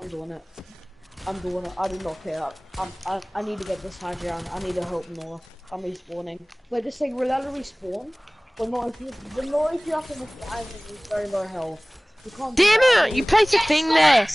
I'm doing it. I'm doing it. I do not care. I'm, I, I need to get this high ground. I need to help North. I'm respawning. Wait, just saying, we'll let her respawn. But not if you, but not if you have to look at island with very low health. You can't Damn it! You placed a thing there.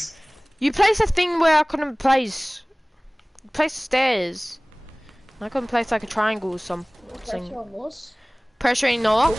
Max. You placed a thing where I couldn't place. You placed stairs. I couldn't place like a triangle or something. Pressure on North. Pressuring Noah.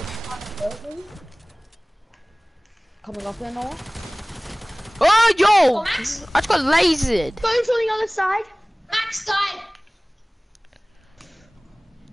Coming up there, Noah. Oh Go, yo! Max. I just got lasered. Phone's on the other side. Max died.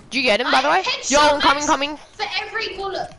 Do you get him by the way? Yo, I'm coming, coming. For every bullet.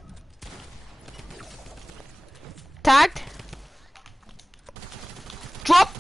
Tagged. Drop.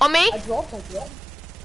On me. I dropped, I dropped.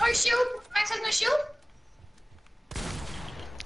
No shield. Max has no shield.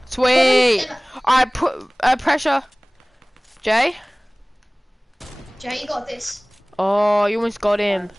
Sweet. I put uh, pressure. Jay. Jay, you got this. Oh, you almost got him.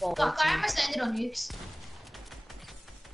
Well, Fuck, I almost landed on nukes.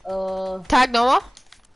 Uh, Tag Noah.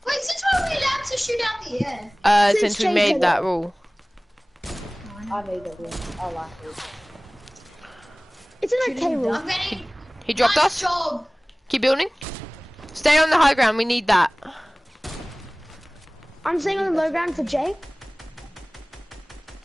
Wait, since when are we allowed to shoot out the air? Uh, Since since we made that it. rule. I made it. rule. I like it. It's an okay rule. I'm getting He dropped nice us. job. Keep building. Stay on the high ground. We need that. I'm staying on the low ground for Jay.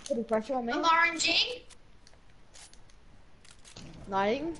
Putting pressure on me. I'm RNG. Knighting.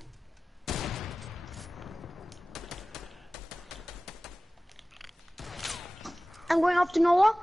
I'm going up to Noah.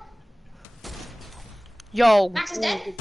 Yo. Max is Ooh, dead.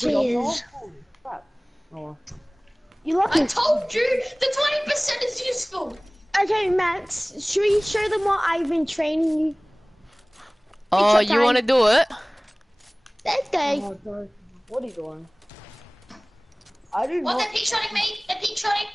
Good job, good job. Shiz. Good job, Noah. Crap. Noah. You I told you the 20% is useful. Okay, Max, should we show them what I've been training you? Oh, you time. want to do it? Let's go. Oh, What are you doing? I do What? not. They're peak shotting me. They're peak shotting.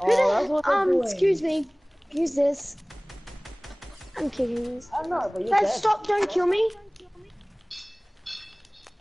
Oh, that's what um, doing. excuse me. Use this. I'm kicking this. I know, but you're Guys, dead. stop! Don't kill me.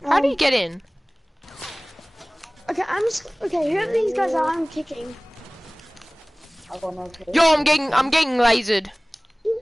How do Um, you get in? Okay, I'm just okay. Whoever these guys are, I'm kicking. I got no kill. Yo, I'm getting, I'm getting lasered.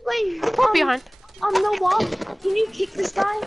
Wait, Pop um, behind. Um, no what? Can you kick this guy?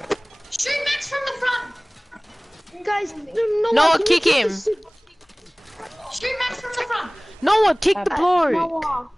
Shoot Max from the front. Guys, no, no, Noah, can kick him. Shoot Max from the front. Noah, kick the Uh, bloke. Noah.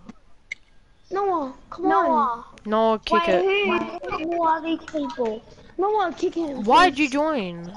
Noah, come on. Noah, kick Wait, it. who, who are these people? Noah, kick him. Why'd please. you join?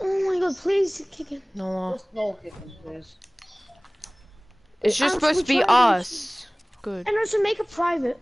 Oh my god, please kick him. Noah. Just no kicking, please. It's just I'm supposed to be so trying to- us. Good. And also make it private.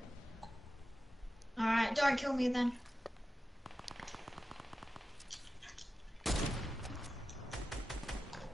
Alright, don't kill me then.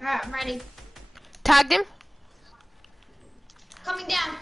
Alright, I'm ready. Tagged him. Coming down.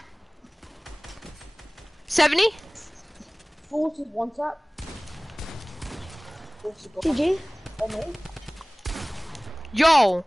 70. Force is one tap. Force is. GG. On me. Yo,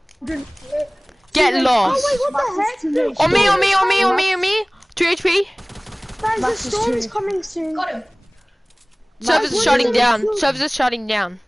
get Oh lost. wait, what the heck? On oh, me, on me, on me, on me, on me. 2 HP. Guys, Max the is storm's coming soon. Got him. Servers are shutting down. Servers are shutting down.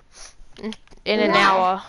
In, in an hour.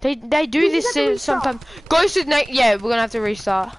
They they do We this have to restart. sometimes. Ghost is next. Yeah, we're gonna have to restart.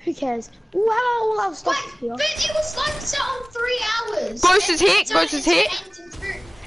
Who cares? Ooh, how all our Wait, stuff here? but it was like set on three hours. Ghost is And hit, Ghost is into hit.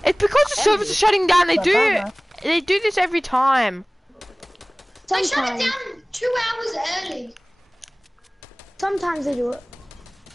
Eight and two. It's because the servers are shutting down. They do they do this every time. They shut it down two hours early. Sometimes they do it.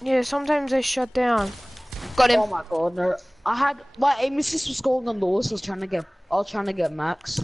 Yeah, sometimes they shut down. Got him. Oh my god, no. I had my aim assist was scoring on Louis. I was trying to get. I was trying to get Max.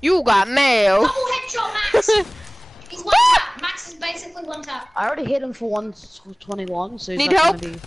You got mail. Double headshot, Max. He's one tap. Max is basically one tap. I already hit him for 121, so he's Need not help? gonna be.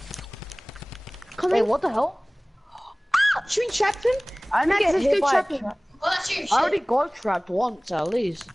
Come Wait, in. what the hell? Ah, should we trap him? I didn't Max, get let's hit by trap him. trap. Oh, that's you. I already got trapped once at least.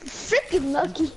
Freaking lucky.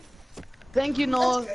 Thank you, That's Noah.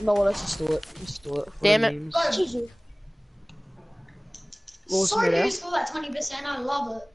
No, let's just do it. Let's do it. Damn it. memes. Go. GG. Louis, So you there? useful that 20%. I love it.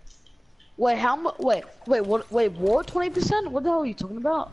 Wait, how much? Wait, wait, what? Wait, what? Twenty percent? What the hell are you talking about?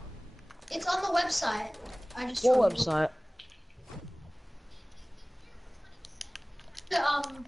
It's on the website. I just What tried to- website? Um,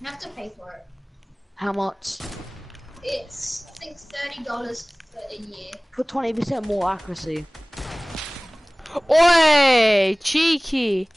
you have to pay for it. How much? It's I think thirty dollars for a year. For twenty percent more accuracy. Oi, cheeky.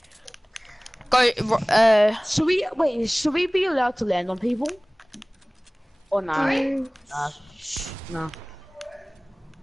Go. Uh. Should we wait? Should we be allowed to land on people? Or not? Um, Nah. No.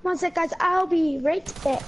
one sec, guys. I'll be right back.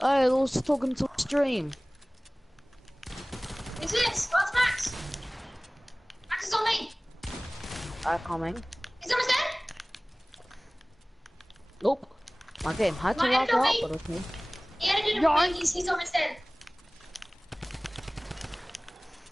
Hey, Louis is talking to stream. Who's this? What's Max? Max is on me. I'm coming. He's almost dead. Nope. My game had to My log out, enemy. but okay. He edited him. Yarn. He's he's almost dead.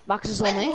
Max is Where on did me.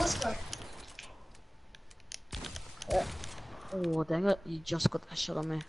Oh, dang it. You just got that shot on me.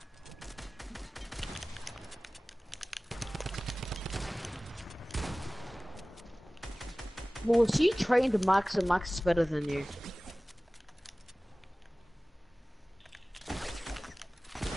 Well, you trained Max and Max is better than you.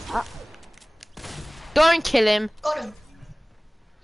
Ah. Don't kill him, Got him.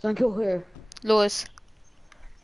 Don't kill her. Louis.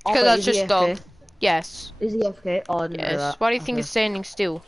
Oh, Because wait, that's just dog. Yes. Is he FK? Oh, know Yes. Why do you think he's standing still?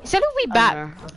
He said he'll be I back. don't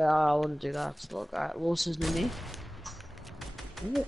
I wouldn't do that. Look, alright, Wilson's new me.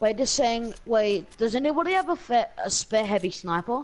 Wait, just saying, wait, does anybody have a, fa- a spare heavy sniper?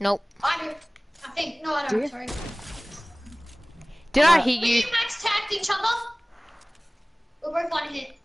Nope. I do. I think. No, I Do don't. you? Sorry. Did I Uh, hit Me you? and Max tagged each other. We're both on hit.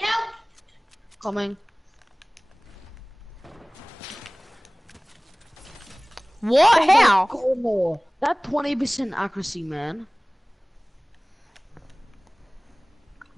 Need help. Coming. What? How? Oh. That 20% accuracy, man.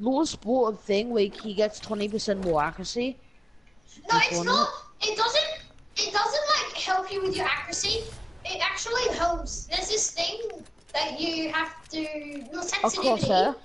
Law's bought a thing where he gets 20% more accuracy. No, it's not. It doesn't. It doesn't like help you with your accuracy. It actually helps. There's this thing that you have to. Your Of sensitivity. course, sir.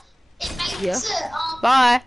It makes Yeah. it. Um, Bye.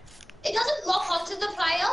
It doesn't lock onto the player,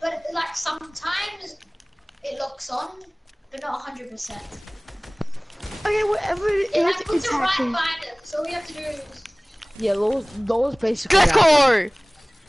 but like sometimes it locks on, but not 100. percent Okay, whatever it It is, like puts it's it right hacking. behind it. So all we have to do is. Yeah, Law's, Law's basically. Let's go.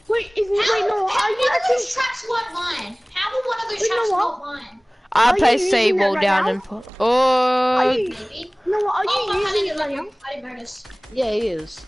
Wait, is, How, wait, no, how are you one of actually? those traps weren't mine? How were one of those You know traps what? not mine? I Are you place using wall right down now? and put. Oh. You, no, are Oh, you I'm using having it a right now? I didn't notice. Yeah, he is.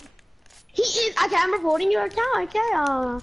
He is. Okay, I'm reporting your account. Okay, uh.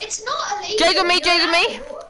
It's not illegal. Jiggle me, You're jiggle allowed me. to do it.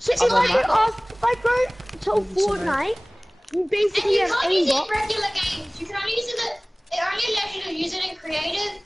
So if Other I than go that- off, if I go to Fortnite, you And basically you have can't use it in regular games. You can only use it. It only allows you to use it in creative.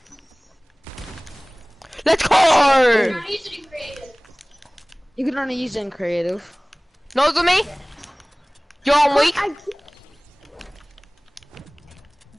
Let's You go. can only use it in creative. You can only use it in creative. Nose with me. You're on weak. I,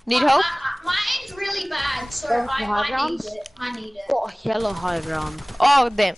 Need My- help? My- Mine's really bad, so Going I, high I need it. I need it. Got hella high ground. Oh damn.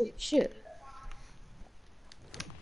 Oh, shit.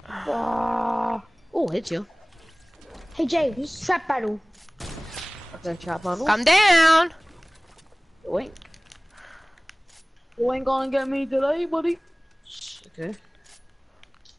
Ah. oh, hit you. hey Jay, trap battle. Okay, trap battle. Calm down. Wait. You ain't gonna get me today, buddy. Okay.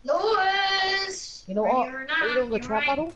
Louis! You know what? or Are not, you doing the trap right. battle?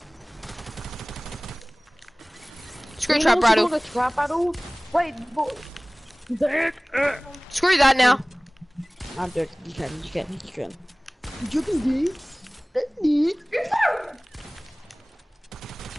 Screw You trap know what's battle. the trap battle? Wait, but... Uh. Screw that now. I'm dead. You can, you can, you can. You can do.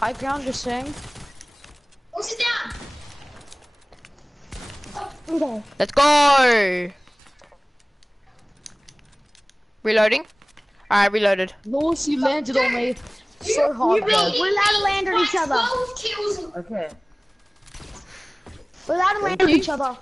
High ground, just saying. Oh, sit down. Okay. Let's go. Reloading. Alright, reloaded. Louis, you landed on me so hard, really- We're allowed to land on each other. kills. Okay. We're allowed to land on each other.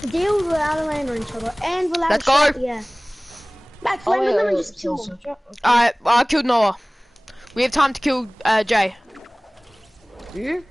The deal, we're allowed to land on each other, and we're allowed Let's to go. shoot, Yeah. Max, Oh, land wait, with them and just kill them. so- Alright, I killed Noah. We have time to kill uh, Jay. You?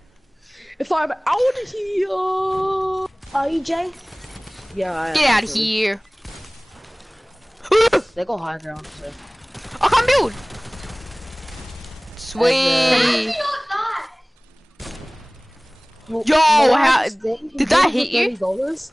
If I'm out of here. Are you Jay? Yeah, I am, Get out of here. They go high ground, so. I can't build. Sweet. did you not die? Well, Yo, how- just think he did that hit you? $30.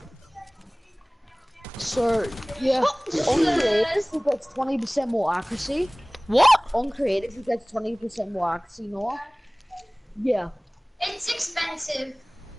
So, yeah, on creative, he gets 20% more accuracy. What? On creative, he gets 20% more accuracy, Noah. Yeah, It's expensive.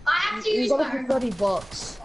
I have to you use got my it 30 bucks.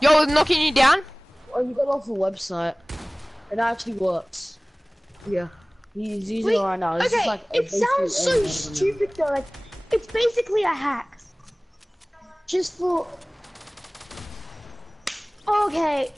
Yo, knocking you down? Or you got off the website. It actually works. Yeah. He's using Wait, it right now. It's okay, just like it sounds so aimbot on him. stupid though. Like, it's basically a hack. Just for. Okay.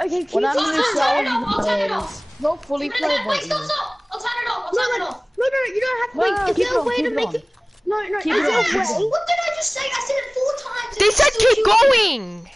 Okay, can When you just in I'll the turn it off, I'll turn it off. not fully Wait, wait, wait, stop, stop. I'll turn it off. I'll No, turn no, it off. no, no, no, you don't have to. No, Wait, no, is there a way to make on. it? No, no, Keep is it there on, a way? What did I just say? I said it four times. They said keep going.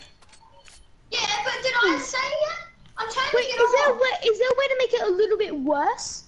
Yeah, but did I hmm. say it? I'm turning Wait, it is there a way? Is there a way to make it a little bit worse?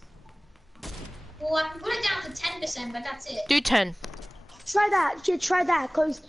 Well, I can put it down to 10%, but that's it. Do 10. Try that. Yeah, try that, cause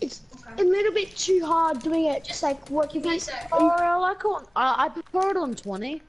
it's a little bit too hard doing it. Just like what you Give me a can. sec. Oh, I can't. I, I prefer it on 20.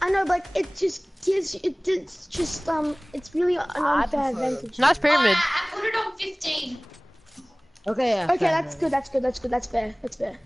I know, but it just gives. It, it's just um. It's really an unfair prefer it. advantage. Nice pyramid. I, I put it on 15. Okay, yeah. Okay, that's good. That's good. That's good. That's fair. That's fair.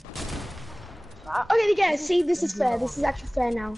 Okay, yeah. See, this is fair. This is actually fair now.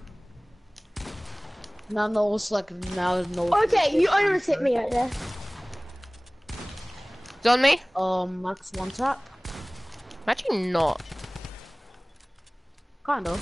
Now no, it's like now no. Okay, you almost hit me right there. It's on me? Um, max one tap, Actually not. kind of.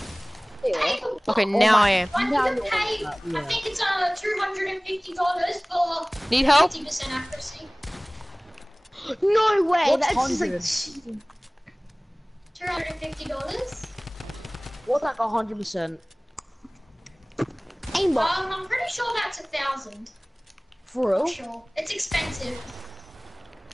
Hey, Okay, now I am. I need to pay, on that, I think it's uh, $250 for Need help? 50% accuracy. No way. What's that's just like cheating. $250? What's like hundred percent aimbot. Um, I'm pretty sure that's a thousand. for real? Sure. It's expensive.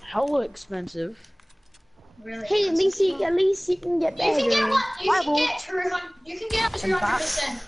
Hella expensive. Really Hey, at least you, at least you can get better. You can get what? You Bible. can get two hundred. You can get two hundred percent.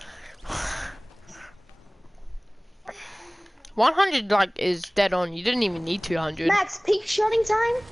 100 like is dead on. You didn't even need 200. Max, peak shooting time.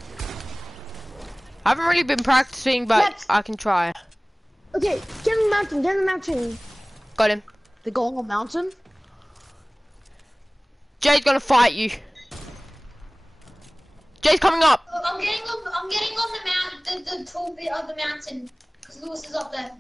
I haven't really been practicing, but Max. I can try. Okay, get on the mountain, get on the mountain. Got him. They're going on mountain. Jay's gonna fight you. Jay's coming up. Look, I'm getting on. I'm getting on the mount, the, the tall bit of the mountain, because Louis is up there.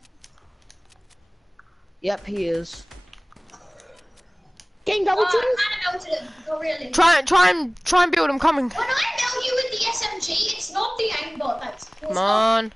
Yep, he is. Getting Oh, double I teamed. kind of melted him. Not really. Try, try and try and build. I'm coming. When I melt you with the SMG, it's not the aimbot that's Come on.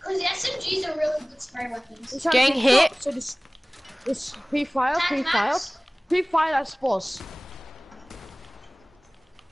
Because the SMGs are really good spray weapons. He's trying Getting hit. So this, this pre-fire, Tag pre-fire, Max. pre-fire. That's boss.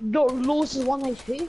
No, Louis is one HP.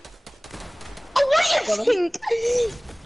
Oh, what do Got you him. think?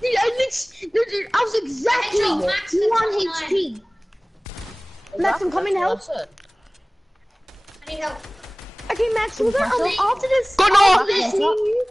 Dude, I, lit- dude, dude, I was exactly Headshot, Max, the one HP. Max, I'm coming to help. That's it. I need help. Okay, Max, we're gonna, um, after this, Go, after this, me and you,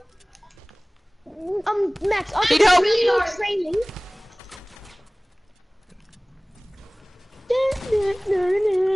um, Max, after Need this, help. me and Need training.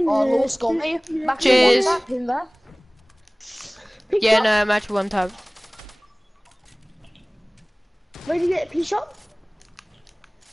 Oh, Louis got me. Back Cheers. one tap, in there. Pick Yeah, up. no, match one tab. Ready to get a P shot?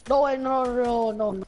No, no, no, no, no.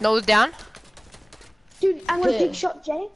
Nose down. Dude, I'm gonna Yeah. pick shot Jay.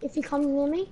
If he comes near me.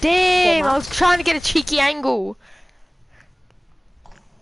Damn, I was trying to get a cheeky angle.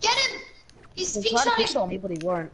Get him! He's He peak tried to pick shotting. on me, but he weren't.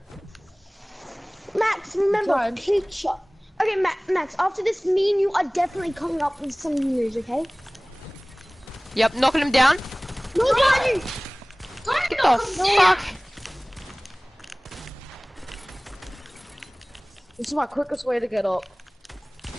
Max, remember, Tried. peak shot. Okay, Ma Max, after this, me and you are definitely coming up with some news, okay? Yep, knocking him down. No, Daddy! Don't Get knock the him fuck. This is my quickest way to get up.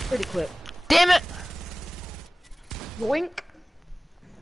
Pretty quick. Damn it. Wink.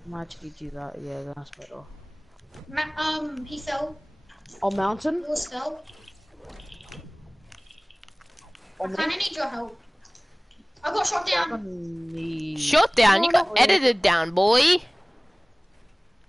Might do that, yeah, that's better. Ma um, he fell. On mountain? Louis fell. I On kinda need your help. I got shot down. me. Shut down. No, You got not really. edited down, boy.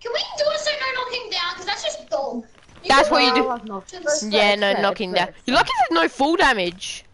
Can we do it so no knocking down? Because that's just dumb. You That's what you do. like no- to the- Yeah, no, fair, knocking fair, down. You're lucky there's no full damage.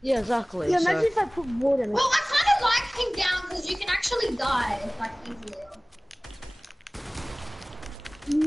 Yeah, exactly. Yeah, so- imagine if I put water in it. Well, I kind of like him down because you can actually die like easily.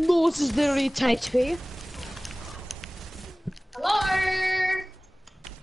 Louis is literally 10 HP. Hello.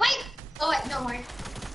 Wait. Oh wait, no wait.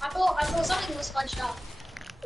I thought I thought something was fudged up.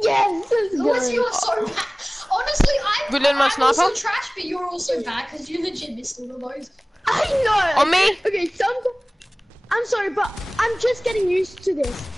Yes, let's Louis, you are so bad. Honestly, I, Good in my I'm also trash, but you're also bad because you legit missed all of those. I know. On me. Okay, some. I'm sorry, but I'm just getting used to this.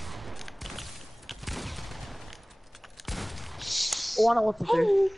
Oh, I know what to do.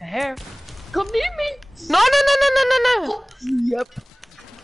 Hair. Come near me. No, no, no, no, no, no, no. Yep.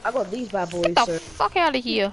I got these bad boys, Get the sir. fuck out of here.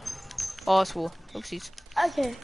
Oh, I swore. Oopsies. Okay.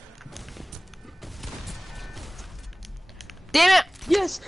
Damn it. Yes,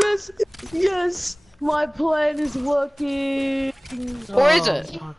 yes, yes. My plan is working. Or is Oh, it? my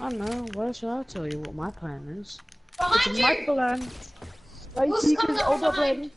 I don't know. Why should I tell you what my plan is? Behind It's my you. plan. I Who's think coming it's up behind? plan.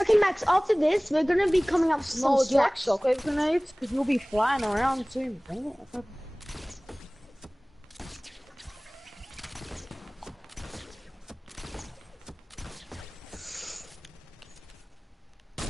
Okay, Max. After this, we're gonna be coming up with some No, Jack strats. shockwave grenades, because you'll be flying around soon. Dang it.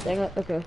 Dang it, okay.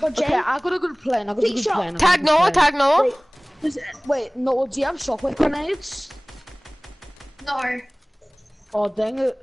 But Jay, Okay, I got a good plan. I got a good shot. plan. Got a Tag good Noah, plan. tag Noah. Wait. Is it- Wait, no, do you have shockwave grenades? No. Oh, dang it.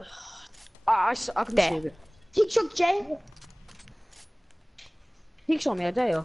Ah, I, I, I can There. save it. Peak shot Jay. He shot me a day. A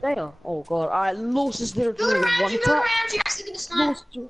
day. Oh god. Alright, Louis is there Build doing around one you, build tap. around you. Actually gonna snipe. Louis,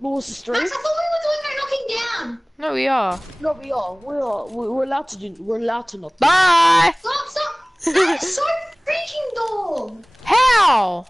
Louis is three. Max, I thought we were doing no knocking down. No, we are. No, we are. We are. we- We're allowed to do. We're allowed to knock. Bye. Stop, stop. That is so freaking dumb. How?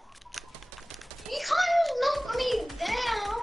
You can't knock me down.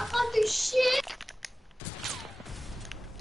I can't do shit.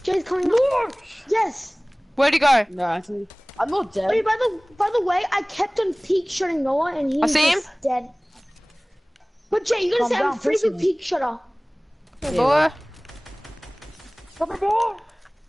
Jay's coming up. Yes. Where'd he go? No, actually, I'm not dead. Wait, by the by the way, I kept on peak shotting Noah, and he's I was see him. just dead. But Jay, you gotta Calm say I'm down, free press with me. shutter. Hey, Yeah. boy.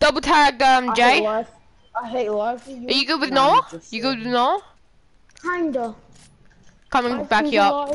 Double tag, um, I Jay. hate life. I hate life. Are you good with Nah, Noah? You good with Noah? Kinda. Coming I back feel you up.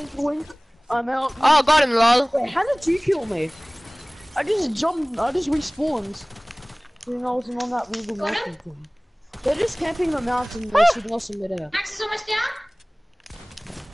I'm out. Oh, got him, lol. Wait, how did you kill me? I just jumped. I just respawned. You know, I wasn't on that Google Got mountain him? thing. They're just camping the mountain. They're shooting us in midair. Max is almost down.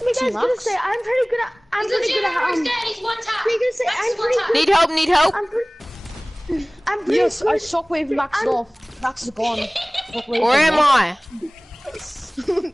I was gonna say I'm pretty good at. I'm He's pretty good at. almost Um, dead. He's one tap. I'm gonna say Max I'm is one pretty tap. good. Need help, need help. I'm pretty. I'm pretty Yes, I shockwave Max I'm- off. Max is gone. Shockwave Where am. I?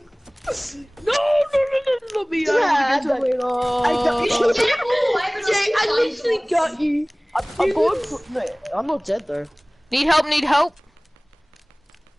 No, no, no, no, no, me. Yeah, I I got got- I got you. Get him all away, but Jay, I I'll literally still find got you. I'm, I'm going for. No, I'm not dead though. Need help, need help.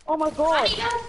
Oh my god. need help.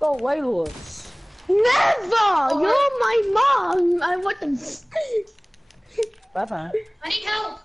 Go away, Louis. Never. You're my mom. I want them. Bye bye. I need help.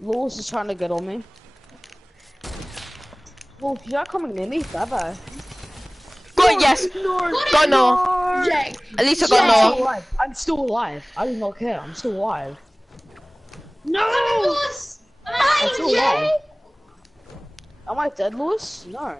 Louis is trying to get on me. Well, you're not coming near me. Bye bye. Good, yes. Got no! Jay. At least I got I'm still alive. I'm still alive. I do not care. I'm still alive. No! on, Louis. I'm on. still alive. Am I dead, Louis? No.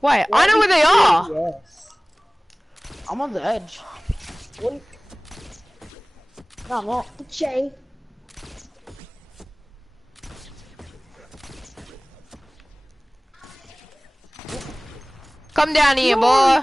Wait, I know where they are. Yes. I'm on the edge. What? No, I'm not. Jay. Come down here, boy.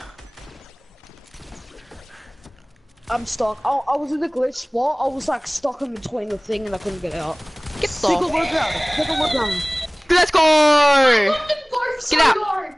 I'm stuck. I, I was in the glitch spot. I was like stuck in between the thing and I couldn't get out. Get Take a the. look down. Take a look down. Let's go. Look, they're both so Get out. guard.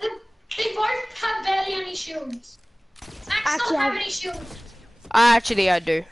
They, they both have barely any shields. Max Actually, doesn't have I- any shields. Actually, I do.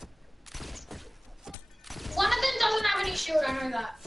One of them doesn't have any shield, I know that.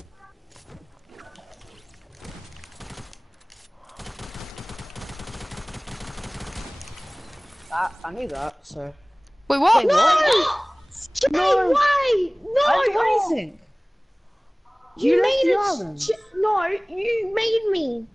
I, I knew that, so. Wait, what? Wait, what? Oh, Jay, No. why? No. I didn't do oh. You, You made it. Island. J- No, you made me.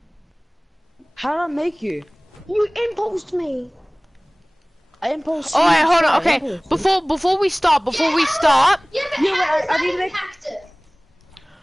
How did I make you? You imposed me. I impulse. Oh wait, hold on. Okay, impulsed. before before we start, before we start. Yeah, but Yeah, how does I- I that need to make- impact it?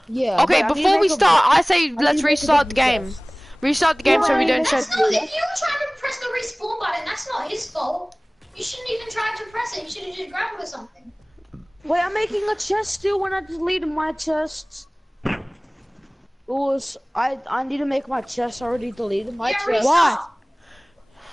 Yeah. Okay, but I need to before we start, I say need let's to make a restart the game. test. Restart the game so we don't That's shut. not, if you were trying to press the respawn button, that's not his fault. You shouldn't even try to press it. You should have just grabbed it or something. Wait, I'm making a chest still when I deleted my chests. Louis, I I need to make my chest. I already deleted my yeah, chest. Why?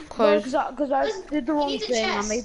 Close. Because I, cause I Listen, did the wrong thing. I made.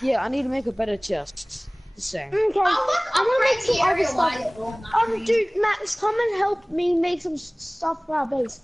Yeah, I need to make a better chest. Just saying. Okay. I'll look I'm gonna make upgrade some the other area stuff. while you're. Um, dude, Max, come and help me make some s- stuff for our base.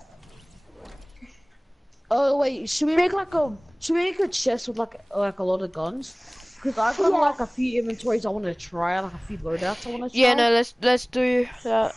Oh wait, should we make like a should we make a chest with like like a lot of guns? Because I've got Yeah. like a few inventories I want to try, like a few loadouts I want to try. Yeah, no, let's let's do that.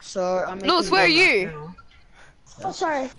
So I'm Louis, where are you? now. Oh, sorry.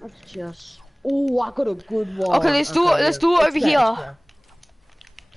Let's just. Oh, I got a good one. Okay, let's do it- let's do it over there, here. it's there.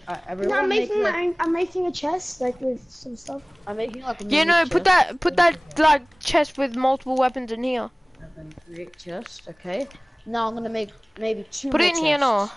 Alright, No, I'm make making like, my own, I'm making a chest like with some stuff. I'm making like a Yeah, mini no, put chest. that put that like chest with multiple weapons in here. And then create chest, okay. Now I'm gonna make maybe two Put more it in here, chests. Noah.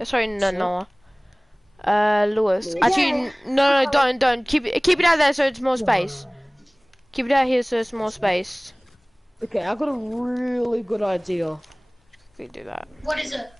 Uh, Sorry, no, Sure. Noah. Uh, Louis. Louis. Actually, Yeah. no, no, don't, don't. Keep it, keep it out there so it's more space. Keep it out here so it's more space. Okay, I got a really good idea. We do that. What is it?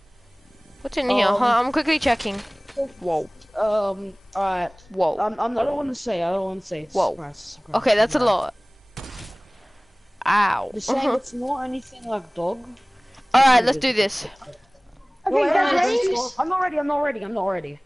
What's in here? Um, Huh, I'm quickly checking. Whoa, Um, alright. whoa. I'm, I'm, I don't want to say, I don't want to say. Whoa. surprise, surprise, Okay, that's a lot. Ow. You're saying it's not anything like dog? Alright, let's do this. Okay, Wait, guys, ready? I'm not ready, I'm not ready, I'm not ready.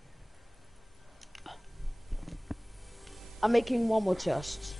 I'm making one more chest.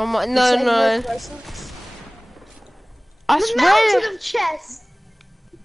Oh my, no, saying no. I The swear. mountain of chest.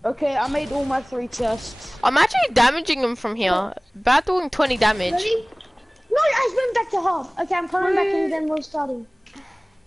Okay, I made all my three chests. I'm actually damaging him from here. About doing 20 damage. Ready? No, I went back to half. Okay, I'm coming back and then we're starting.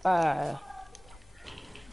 Uh,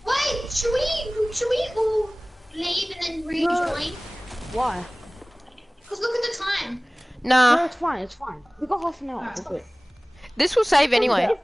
Wait, should we should we all leave and then rejoin? why? Because look at the time. Nah, no, it's fine, it's fine. We got half an hour, we're this will save anyway.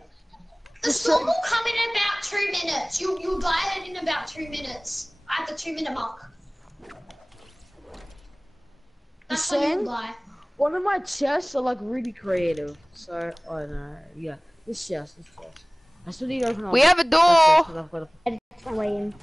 The storm will come in about two minutes. You'll you'll die in about two minutes. At the two minute mark. That's when you'll die. One of my chests are like really creative. So, oh no, yeah. This chest, this chest. I still need to open up. We have a door. I've got a My way in.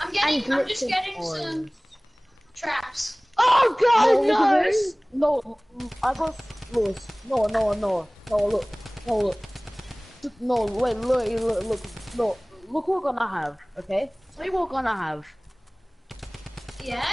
I'm getting. I'm just getting some. traps. Oh God, look at no. this. No, I got Louis. No, no, no, no. Look, no, look. No, wait, look, look, look, no. Look what we're gonna have, okay? Tell me what we're gonna have. Yeah.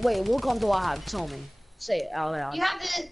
Wait, what gun do I have? Tell me. Say it out loud. You have the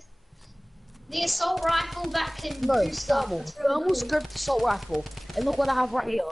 the assault rifle that can No, do stuff. thermal. That's really Thermal cool. script assault rifle. And look what I have right here.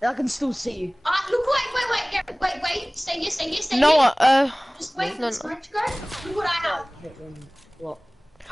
And I can still see you. Uh, look, wait, wait, wait, here, wait, wait, stay here, stay here, stay No, here. uh, Just wait no, for no. the smoke to go. Look what I have. Look.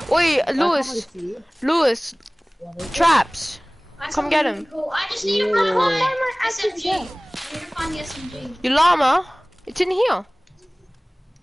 Wait, Louis, really see you. Louis, What is it? traps. That's Come get him. Cool. I just need to find my my SMG. I need to find the SMG. Your llama, it's in here.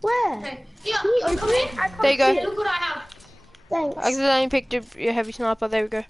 Where? Okay, here, Can you come in. it? I can't There you go. see look what I have. Thanks. I accidentally picked up your heavy sniper. There we go.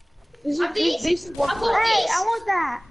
Is I've these. This is what I've got Hey, these. I want that.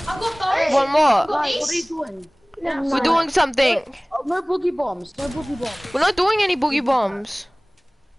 I've got those. One more. I've got Guys, what are you doing? Yeah. We're doing something. Oh, no boogie bombs. No boogie bombs. We're not doing any boogie bombs.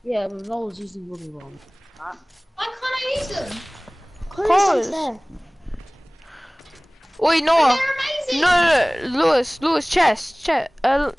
Yeah, but no one's using boogie bombs. Why can't I use them? Close Close. there. Wait, They're Noah. amazing. No, no, no, Louis, Louis, chest, chest. Uh,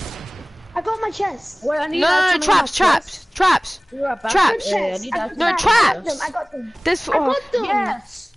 I got my chest. Wait, I need no, no, no, something on traps, chest. traps, traps. Be. Traps. Yeah, I need I No, something that. on I got them. I got them. This, I oh, got them. Yes.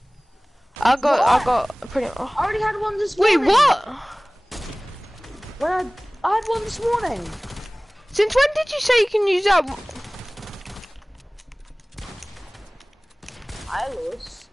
I got, I got pretty. Oh. I already had one this Wait, what? When I, I had one this morning. Since when did you say you can use that? I lose.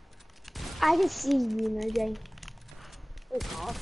I can see you, no Jay. You oh, can't.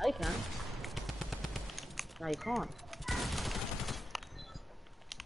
I can. No, you can't.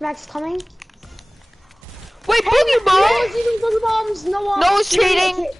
Max coming. Wait, boogie No bomb? one's using boogie bombs. No one. No one's No one's cheating. hit.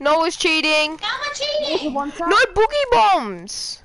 Noah's cheating. How am I There's a cheating? No boogie bombs.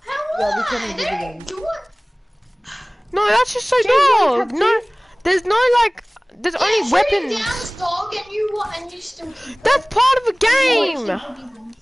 How Yeah, am we couldn't do They it don't do it. No, that's just so Jay, you dog. No, there's no like, there's Yeah, only shooting weapons. down this dog and you what? And you still. That's part of the going. game.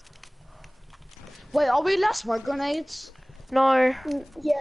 Wait, are we last smoke grenades? No. Mm, Yeah.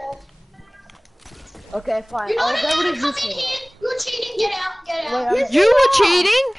Okay, fine. You're I'll not allowed to come in here. You're cheating. Get out. Get out. Wait, Yes, You you were are. cheating.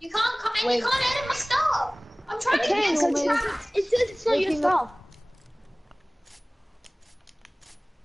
You can't come in. Wait. You can't edit my stuff. I'm trying to get well, some maybe- traps. It says it's not your stuff.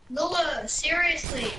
Noah, seriously.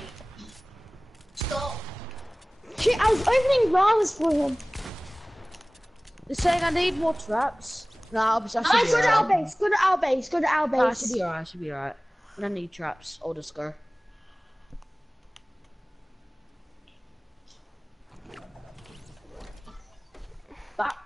Stop. Shit, I was opening llamas for him. They're saying I need more traps. Nah, I should Nice, be Go to our base. Go to our base. Go to our Nah, I should be alright. I should be alright. I need traps, I'll just go. Back.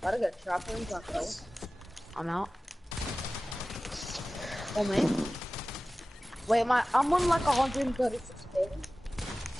Gotta get trap rooms, I'm out. Oh me. Wait, my I'm on like 136 ping.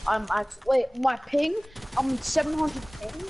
I'm actually wait, my ping. I'm 700 ping.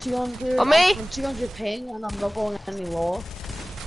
200. Oh, me? I'm 200 ping, and I'm not going any lower.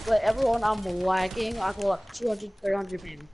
But everyone, I'm lagging. I go like 200, 300 ping.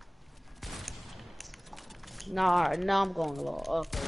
Nah, now I'm going low. Okay,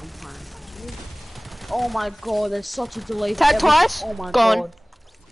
I'm fine. Oh my god, there's such a delay. Tag twice, Oh my gone. god.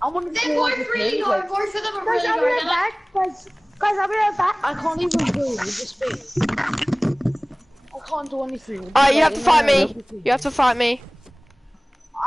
I'm on They're both 400 really ping. low. like, Both of them Guys, really I'll be right back. Guys, guys, I'll be right back. I can't even move with this thing. I can't do anything. Alright, you have to fight me. You have to fight me.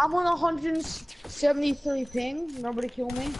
I'm on 173 ping. Nobody kill me.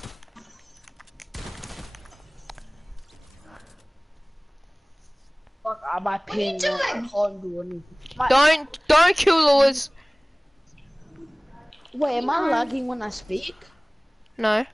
Fuck, I my are you ping. I can't do anything. My, Don't, don't kill Louis. wait, am I lagging when I speak? No.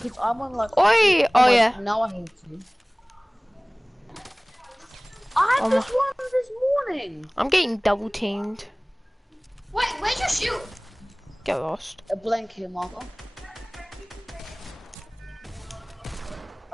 Cause I'm on like. Oi! Oh my- yeah. Now I hate you. I Oh had this one this morning. I'm getting double teamed. Wait, where's your shoe? Get lost. A blank here, Marco.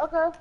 Okay.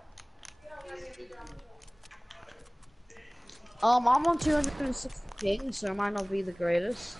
Um, I'm on 260 so it might not be the greatest.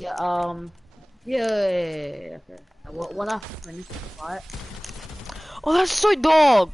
Yeah, um, yeah, yeah, yeah, yeah, yeah, okay. When when I finish the fight. Oh, that's so dog.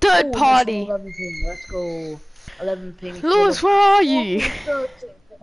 Third Ooh, that's party. 11 ping. Let's go. 11 ping. for Louis, the- where are you? Oh,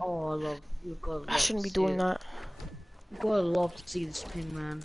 oh, I love you. Gotta I shouldn't be doing it. that. You gotta love to see this ping, man.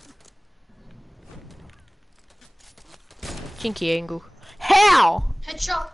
Jinky angle. How? Headshot.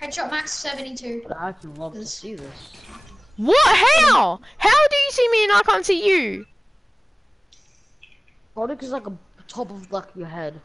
Headshot max 72. But I can love to see this. What? How? How do you see me and I can't see you? Probably because like a top of like your head.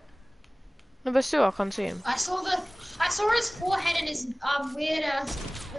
No, but still, I can't see him. I saw the, I saw his forehead and his um weird ass.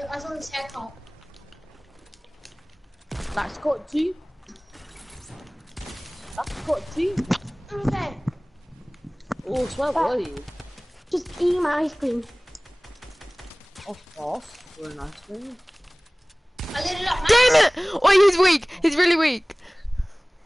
I saw his haircut. That's got two. That's got two. Okay. Oh, swear were you? Just eat my ice cream. Of course. Very nice thing. I lit it up. Damn it! Oh, he's weak. He's really weak.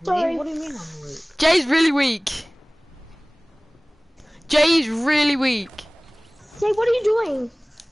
Sorry. Me? What do you mean I'm weak? Jay's really weak. Jay really weak. Say, what are you doing?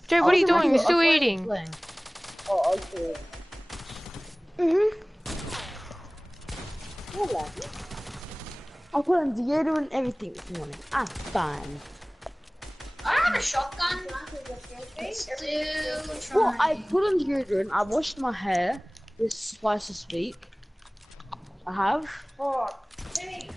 Jay, what are you doing? You're still okay, eating. playing. Oh, okay. Mm-hmm. Hello. I put on deodorant and everything this morning. I'm fine. I have a shotgun. Still Well, trying. I put on deodorant. I washed my hair this twice this week. I have.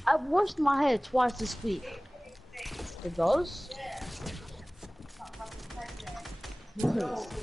I've washed my hair twice this week. It does.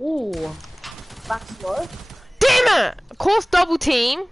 Ooh, back slow. Damn it! Of course, double team.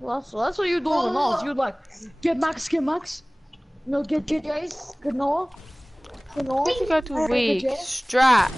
Well, that's, that's what you're doing with us. You're like, get Max, get Max. No, get get Jace, get Noah. Get Noah. Where'd you go to Alright, weak? Strat.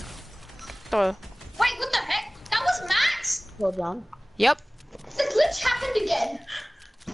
Oh, Wait, what the heck? That was Max. Well done. yep. The glitch happened again.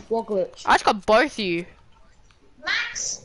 What glitch? I just got both you. Max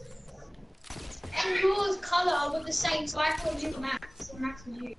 and yours color were the same, so I called you Max, and Max was you.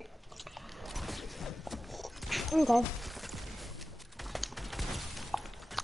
Okay.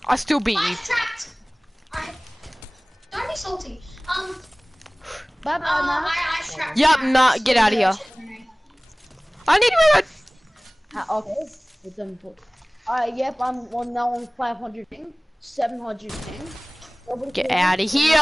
I still beat you. I trapped. I don't be salty. Um, Bye uh, bye, Max. I, I trapped. Yup, Max. nah, get outta here. I need to reload. Ah, okay. With them put. Alright, yep, I'm on now on 500 ping, 700 ping. Nobody Get out of here.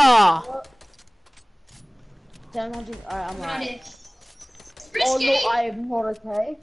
700. Alright, I'm alright. Oh no, I am not okay.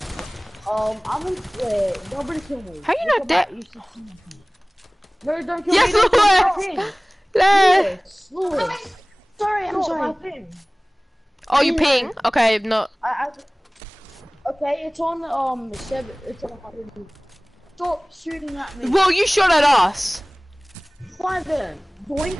Um, I'm in. Wait, nobody kill me. How you Look not dead? my No, don't kill Yes, me. Don't kill Louis! Louis. Louis, Louis. Sorry, I'm sorry. thing. Oh, you ping? Okay, no. I, I, okay, it's on um seven. It's on Stop shooting at me. Well, you shot at us. Fly then. Boink.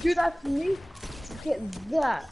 Do that to me. Get that.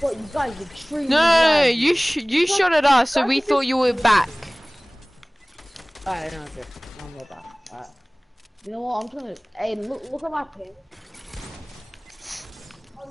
But you guys are extremely. No, no, no, you sh you shot at us, so we thought you were back. Alright, no, okay. I'm not back. Alright. You know what? I'm trying to. Hey, look, look at my ping. Oh,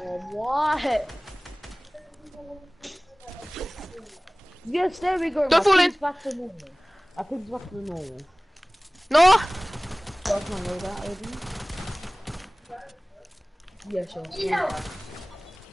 um, what? Yes, there we go. Don't my fall in. Back to normal. I ping's back to normal. No. That's my load out, Aiden. Yeah, sure. Yeah.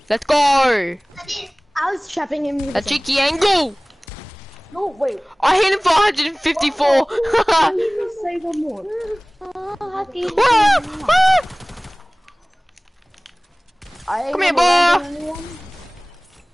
Let's go. I was trapping him. with A the- cheeky angle. No, wait. I hit him for 154. Let me say one more. Oh, happy. Woo! Woo! I ain't Come here, boy. land.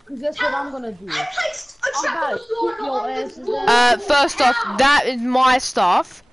Cause that's what I'm gonna do. I placed a Oh, trap on the floor, keep not your on the asses floor. down. Uh, first off, that is my stuff.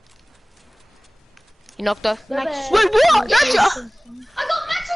You knocked off. Wait, what? That's, I got Max on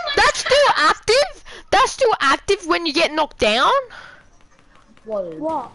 my that's still active? That's still active when you get knocked down? What is? What?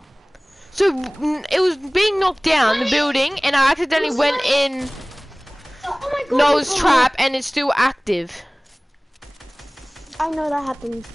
So, it was being knocked down, the building, and I accidentally went in oh, oh my god. Noah's oh, trap, and it's still active. I know that happens.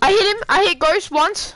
I hit him. I hit Ghost once.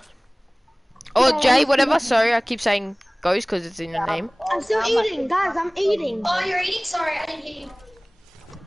Or Yeah, Jay, I whatever. Sorry, I keep saying Ghost because it's in the name. I'm still eating, guys. I'm eating. Oh, you're eating? Sorry, I didn't hear you.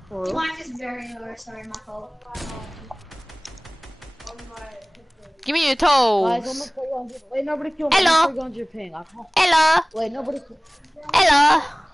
For Your is very low. Sorry, my fault. Give me your Guys, I'm toes. gonna 300. Wait, nobody kill me. Hello. I'm 300 ping. I can't. Wait, nobody. Kill... Ella.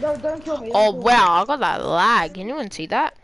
No, don't kill me. don't Oh kill me. wow, I got that lag. Anyone see that?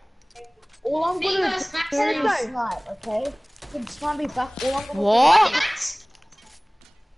All I'm gonna do is Max. snipe, okay? Can snipe me back. All I'm gonna What? Max.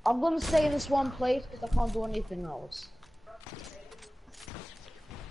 I'm gonna stay in this one place because I can't do anything else.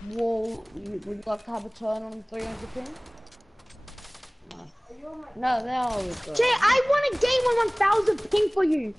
Well, would you like to have a turn on 300 ping? No. No, there we go. Jay, I won a game on 1,000 ping for you.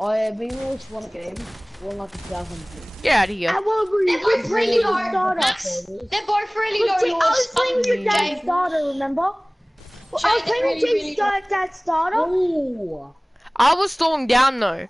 Oh yeah, me and Louis won a game. One like a thousand. Get out of here. I will They're agree. both really low. starter. Max, they're both really But low. I was playing your dad's Jay, starter, remember? Well, I was playing they're with really, Jay's really dad, dad's starter. Ooh. I was slowing down though.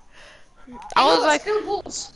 I was like, Build walls.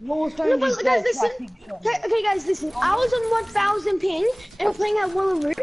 Law's No, but guys, listen. Okay, okay, guys, listen. I was on 1,000 ping and playing at Willaroo.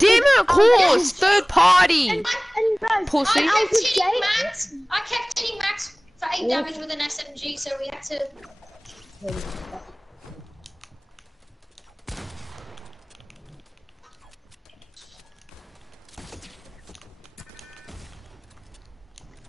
Damn it, of oh course, third party. And, and guys, Pussy. I I kept was hitting Max. I kept hitting Max for eight damage with an SMG, so we had to.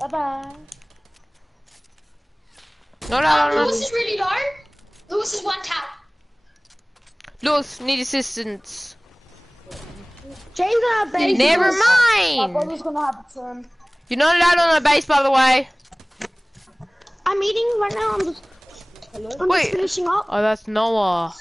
Bye bye. No, no, no, no. Louis is really low. Louis is one tap. Louis, need assistance. Jay's gonna base. Never My mind. brother's gonna have a turn. You're not allowed on the base, by the way. I'm eating right now. I'm just, Hello? I'm Wait. just finishing up. Oh, that's Noah.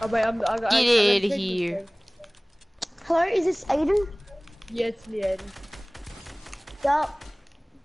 Oh wait, I'm. I, I, Get I, outta I'm here. Hello, is this Aiden? thing. Yes, Lian. Yup.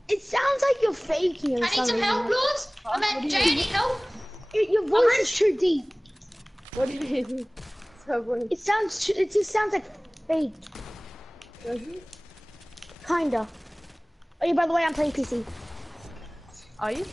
It sounds like you're faking or I need some help, Louis. I meant Jay, I need help. Your, your voice is too deep. What do you mean? So what? It sounds. It just sounds like fake. Does it? Kinda. Oh, yeah, by the way, I'm playing PC. Are you?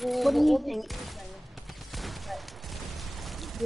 What do you think?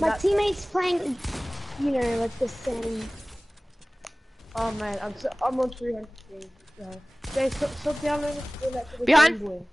My teammates playing, you know, like the same. Oh man, I'm so, I'm on 300 things. So. Jay, stop, stop downloading the next Behind. Game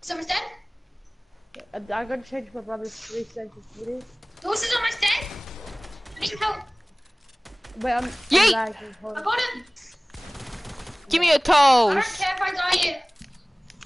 Someone's dead. I, I gotta change my brother's three sensitivities. Louis is almost dead. I need help. Wait, I'm, Yeet! I'm lagging. I on. got him. Give me your toes. I don't care if I die here.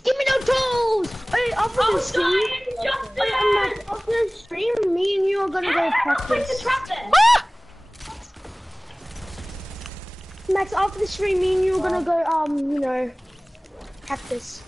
Give me no tools! Hey, after Oh, the stream, Wait, I'm like, after the stream, me and you are gonna go practice. Ah! Max, after the stream, me and you are gonna go, um, you know, practice.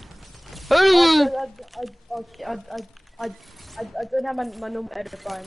I, I, I, I, I, I, I, I don't have my, my normal edit fine.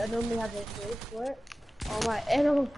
I normally have a face for it. Oh my edit.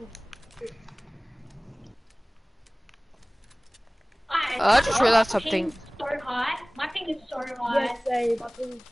I just realized something. So high. My ping is so high. Yes, same. I think.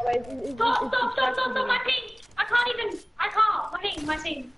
Oh, wait, is, is, is, Stop, stop, stop, stop, stop, my ping! I can't even, I can't, my ping, my ping,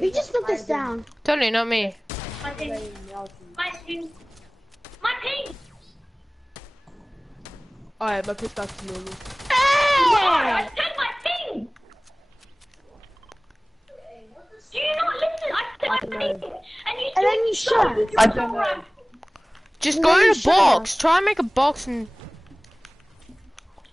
We just put this down. Totally not me. my ping, my ping, my ping! Alright, my pitch back to normal. Oh, I said my ping! Do you not listen? I said my ping! And you And then you shut. I don't know. Just go in a shut box. Try and make a box and.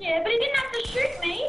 Yeah, but he didn't have to shoot me.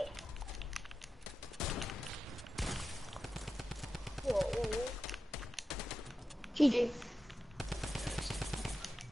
GG.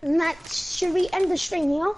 Max, should we end the stream here?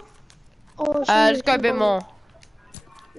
Or should Uh, we let's go a bit on? more.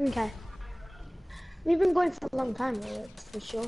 Okay. We've been going for a long time, for sure.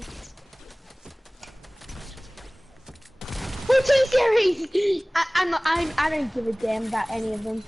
We're team series! I, I'm, I'm, I don't give a damn about any of them.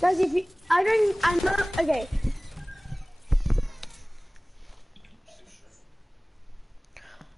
Guys, if you, I don't, I'm not, okay.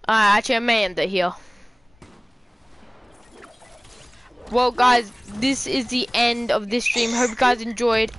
Alright, actually, I may end it here. Well, guys, this is the end of this stream. Hope you guys enjoyed.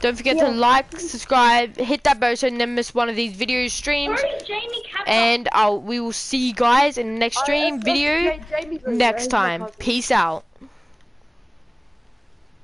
Don't forget Yeah. to like, subscribe, hit that bell so you never miss one of these video streams. Where is Jamie Kappa? And I'll, we will see you guys in the next stream video next time. Peace out.